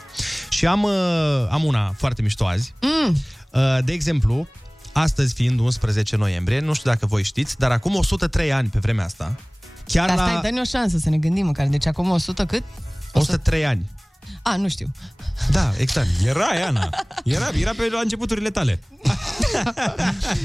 Și am, uh, am una foarte mișto azi. Mm. Uh, de exemplu, astăzi fiind 11 noiembrie, nu știu dacă voi știți, dar acum 103 ani pe vremea asta, chiar Dar la stai, dă-ne o șansă să ne gândim măcar. Deci acum 100 cât? 103 ani. A, nu știu. Da, exact. Era, Ana. Era, era pe la începuturile tale.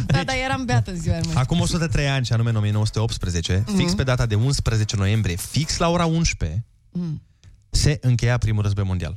Da, dar eram beată în ziua mea. Acum 103 ani, și anume în 1918, Mhm. fix pe data de 11 noiembrie, fix la ora 11, Mm. se încheia primul război mondial.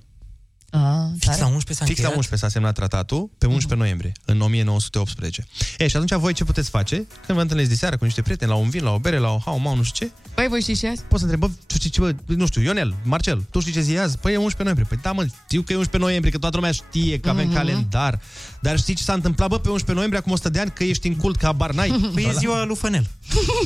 Ah, Fix la 11 s-a Fix la încheiat? 11 s-a semnat tratatul, pe 11 noiembrie, în 1918. E, și atunci voi ce puteți face? Când vă întâlniți de seară cu niște prieteni, la un vin, la o bere, la o hau, mau, nu știu ce, Păi voi știți și azi? poți să întrebi, bă, tu știi ce, bă, nu știu, Ionel, Marcel, tu știi ce zi e azi? Păi e 11 noiembrie. Păi da, mă, știu că e 11 noiembrie, că toată lumea știe că avem Mhm. calendar. Dar știi ce s-a întâmplat, bă, pe 11 noiembrie, acum 100 de ani, că ești în cult, că abar n-ai? Păi e ziua lui Fănel.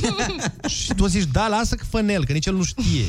Și tu zici, da, lasă că fănel, că nici el nu știe.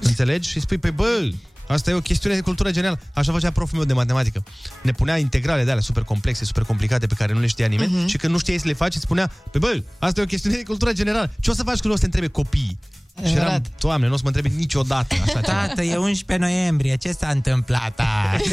Înțelegi? Și spui, pe bă, asta e o chestiune de cultură generală. Așa făcea proful meu de matematică. Ne punea integrale de alea super complexe, super complicate, pe care nu le știa nimeni Mhm. și când nu știai să le faci, îți spunea, pe bă, asta e o chestiune de cultură generală. Ce o să faci când o să te întrebe copiii? Și eram, doamne, nu o să mă întrebi niciodată așa ceva. Tată, e 11 noiembrie, ce s-a întâmplat azi?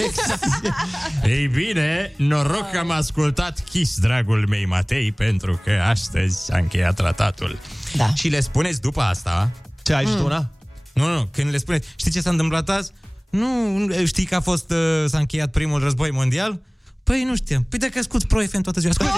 Ei bine, noroc că am ascultat Kiss, dragul mei Matei, pentru că astăzi s-a încheiat tratatul. Da. Și le spuneți după asta... Ce, ai și tu una? Nu, nu, când le spuneți, știi ce s-a întâmplat azi? Nu, știi că a fost, uh, s-a încheiat primul război mondial? Păi nu știam. Păi dacă ascult Pro FM toată ziua, ascultă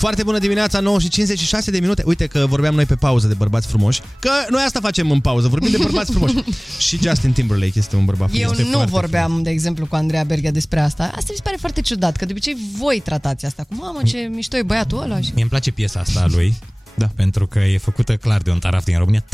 Foarte bună dimineața, 9 și 56 de minute. Uite că vorbeam noi pe pauză de bărbați frumoși. Că noi asta facem în pauză, vorbim de bărbați frumoși. și Justin Timberlake este un bărbat Eu frumos. nu vorbeam, de exemplu, cu Andreea Berghia despre asta. Asta mi se pare foarte ciudat, că de obicei voi tratați asta cu mamă, ce mișto e băiatul ăla. Și... Mie îmi place piesa asta a lui. Da. Pentru că e făcută clar de un taraf din România.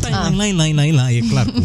Ta-la-la-la-la-la. E clar cu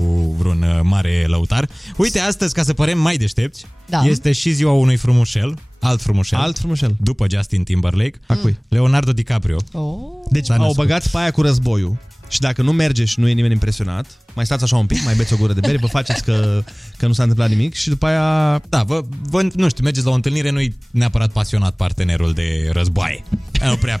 vreun uh, mare lăutar. Uite, astăzi, ca să părem mai deștepți, Da. este și ziua unui frumușel, alt frumușel. Alt frumușel. După Justin Timberlake. A cui? Leonardo DiCaprio. Oh. Deci S-a au născut. băgat pe aia cu războiul și dacă nu merge și nu e nimeni impresionat, mai stați așa un pic, mai beți o gură de bere, vă faceți că, că nu s-a întâmplat nimic și după aia... Da, vă, vă, nu știu, mergeți la o întâlnire, nu-i neapărat pasionat partenerul de războaie. Nu prea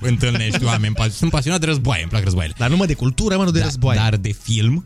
întâlnești oameni. pas- Sunt pasionat de războaie, îmi plac războaiele. Dar numai de cultură, mă, nu de da, războaie. Dar de film,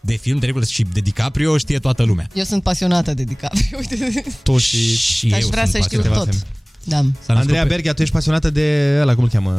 de film, de regulă și de DiCaprio știe toată lumea. Eu sunt pasionată de DiCaprio. Uite. Tu și... Și Aș eu vrea sunt să știu pasionat. tot. Da. S-a născut Andreea pe- Berghia, tu ești pasionată de ăla, cum îl cheamă?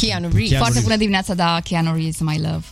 Keanu Reeves. Foarte bună dimineața, da, Keanu Reeves, my love.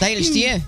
Da, el știe.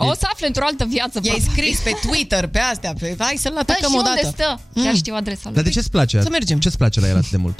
O să afle într-o altă viață. I-ai probabil. scris pe Twitter, pe astea, pe... hai să-l Da, atacăm și o unde dată. stă? Chiar știu adresa lui. Dar de ce-ți place? Să mergem. Ce-ți place la el atât de mult?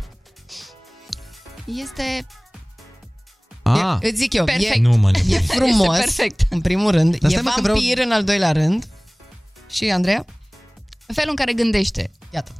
Este Ah, Îți zic eu, Perfect. e, Nu mă e Este frumos, perfect. în primul rând, Dar e stai, mă, că vampir vreau- în al doilea rând. Și Andreea? felul în care gândește. Iată.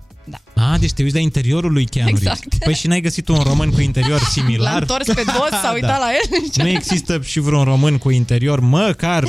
A, deci te uiți la interiorul lui Keanu Exact. Reeves. Păi și n-ai găsit un român cu interior L-a similar? întors pe dos, s-a uitat Da. la el. Nu există și vreun român cu interior măcar 30%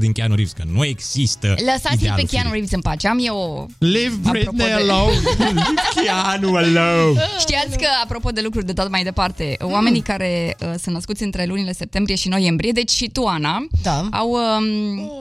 din Keanu Reeves, că nu există Lăsați-l pe idealul Keanu Reeves în pace. Am eu... Leave Apropo Britney de- alone. Keanu alone. Știați că, apropo de lucruri de tot mai departe, oamenii care uh, sunt născuți între lunile septembrie și noiembrie, deci și tu, Ana, Da. au um,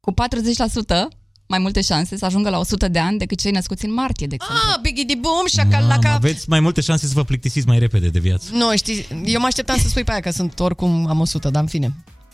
cu 40% mai multe șanse să ajungă la 100 de ani decât cei născuți în martie, de exemplu. Ah, bigidi boom, Mamă, șacalaca. aveți mai multe șanse să vă plictisiți mai repede de viață. Nu, știi, eu mă așteptam să spui pe aia că sunt oricum am 100, dar în fine.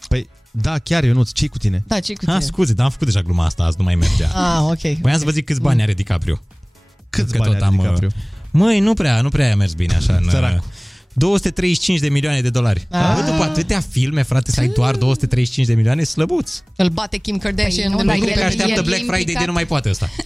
Păi, da, chiar, Ionuț, ce cu tine? Da, ce cu Ah, tine? scuze, dar am făcut deja gluma asta, azi nu mai mergea. Ah, ok. Voiam să vă zic câți bani are DiCaprio. Câți Că bani tot are am, uh, DiCaprio? Măi, nu prea, nu prea a mers bine așa. În, Săracu. Uh, 235 de milioane de dolari. Ah. Bă, după atâtea filme, frate, să ai doar 235 de milioane, slăbuț. Îl bate Kim Kardashian. Păi nu, în dar Nu lucru cred că el- pe- așteaptă el e Black Friday implicat. de nu mai poate ăsta.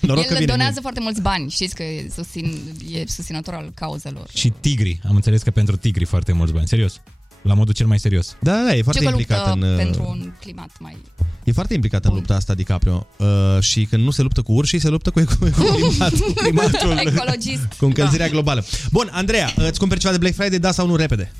Noroc că El vine donează mâine. foarte mulți bani, știți că e, susțin, e susținător al cauzelor. Și tigri. Am înțeles că pentru tigri foarte mulți bani. Serios. La modul cel mai serios. Da, da, e foarte Ce că implicat luptă în... uh, pentru un climat mai... E foarte implicat în lupta asta DiCaprio. Uh, și când nu se luptă cu urșii, se luptă cu, cu, cu climatul, cu climatul Ecologist. cu încălzirea globală. Bun, Andreea, îți cumperi ceva de Black Friday, da sau nu, repede?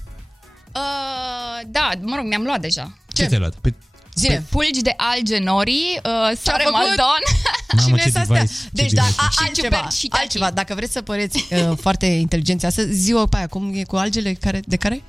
Uh, da, mă rog, mi-am luat deja. Ce, ți-ai luat? Păi, Zine. Pulgi de alge nori, uh, sare făcut? maldon. Mamă, Cine ce sunt astea? device. ce Deci, da, device. a, Și altceva, ciuperci și altceva. Dacă vreți să păreți uh, foarte inteligenți astăzi, ziua pe aia, cum e cu algele care, de care?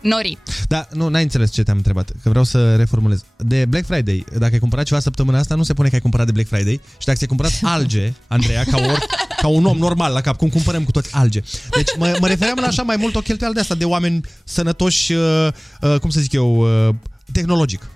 Nori. Da, nu, n-ai înțeles ce te-am întrebat, că vreau să reformulez. De Black Friday, dacă ai cumpărat ceva săptămâna asta, nu se pune că ai cumpărat de Black Friday și dacă ți-ai cumpărat alge, Andreea, ca, or, ca un om normal la cap, cum cumpărăm cu toți alge. Deci mă, mă refeream la așa mai mult o cheltuială de asta, de oameni sănătoși, uh, uh, cum să zic eu, uh, tehnologic.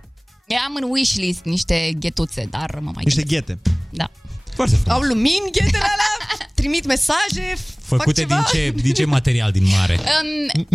Eu am în wishlist niște ghetuțe, dar mă mai Niște gândesc. ghete. Da. Foarte frumos. Au lumini, ghetele alea, trimit mesaje, Făcute fac din ceva. ce, din ce material din mare? Um,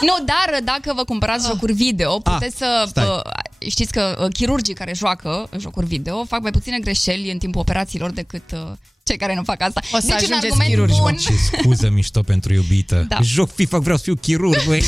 nu, dar dacă vă cumpărați jocuri video, puteți să... stai. vă- știți că uh, chirurgii care joacă jocuri video fac mai puține greșeli în timpul operațiilor decât uh, cei care nu fac asta. O să deci un ajungeți argument chirurgi, bun. Ce scuză mișto pentru iubită. Da. Joc FIFA, vreau să fiu chirurg, băi.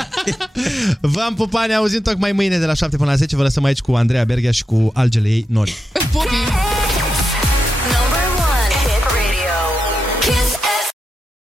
V-am pupat, ne auzim tocmai mâine de la 7 până la 10. Vă lăsăm aici cu Andreea Berghia și cu algele ei Nori. Pupii!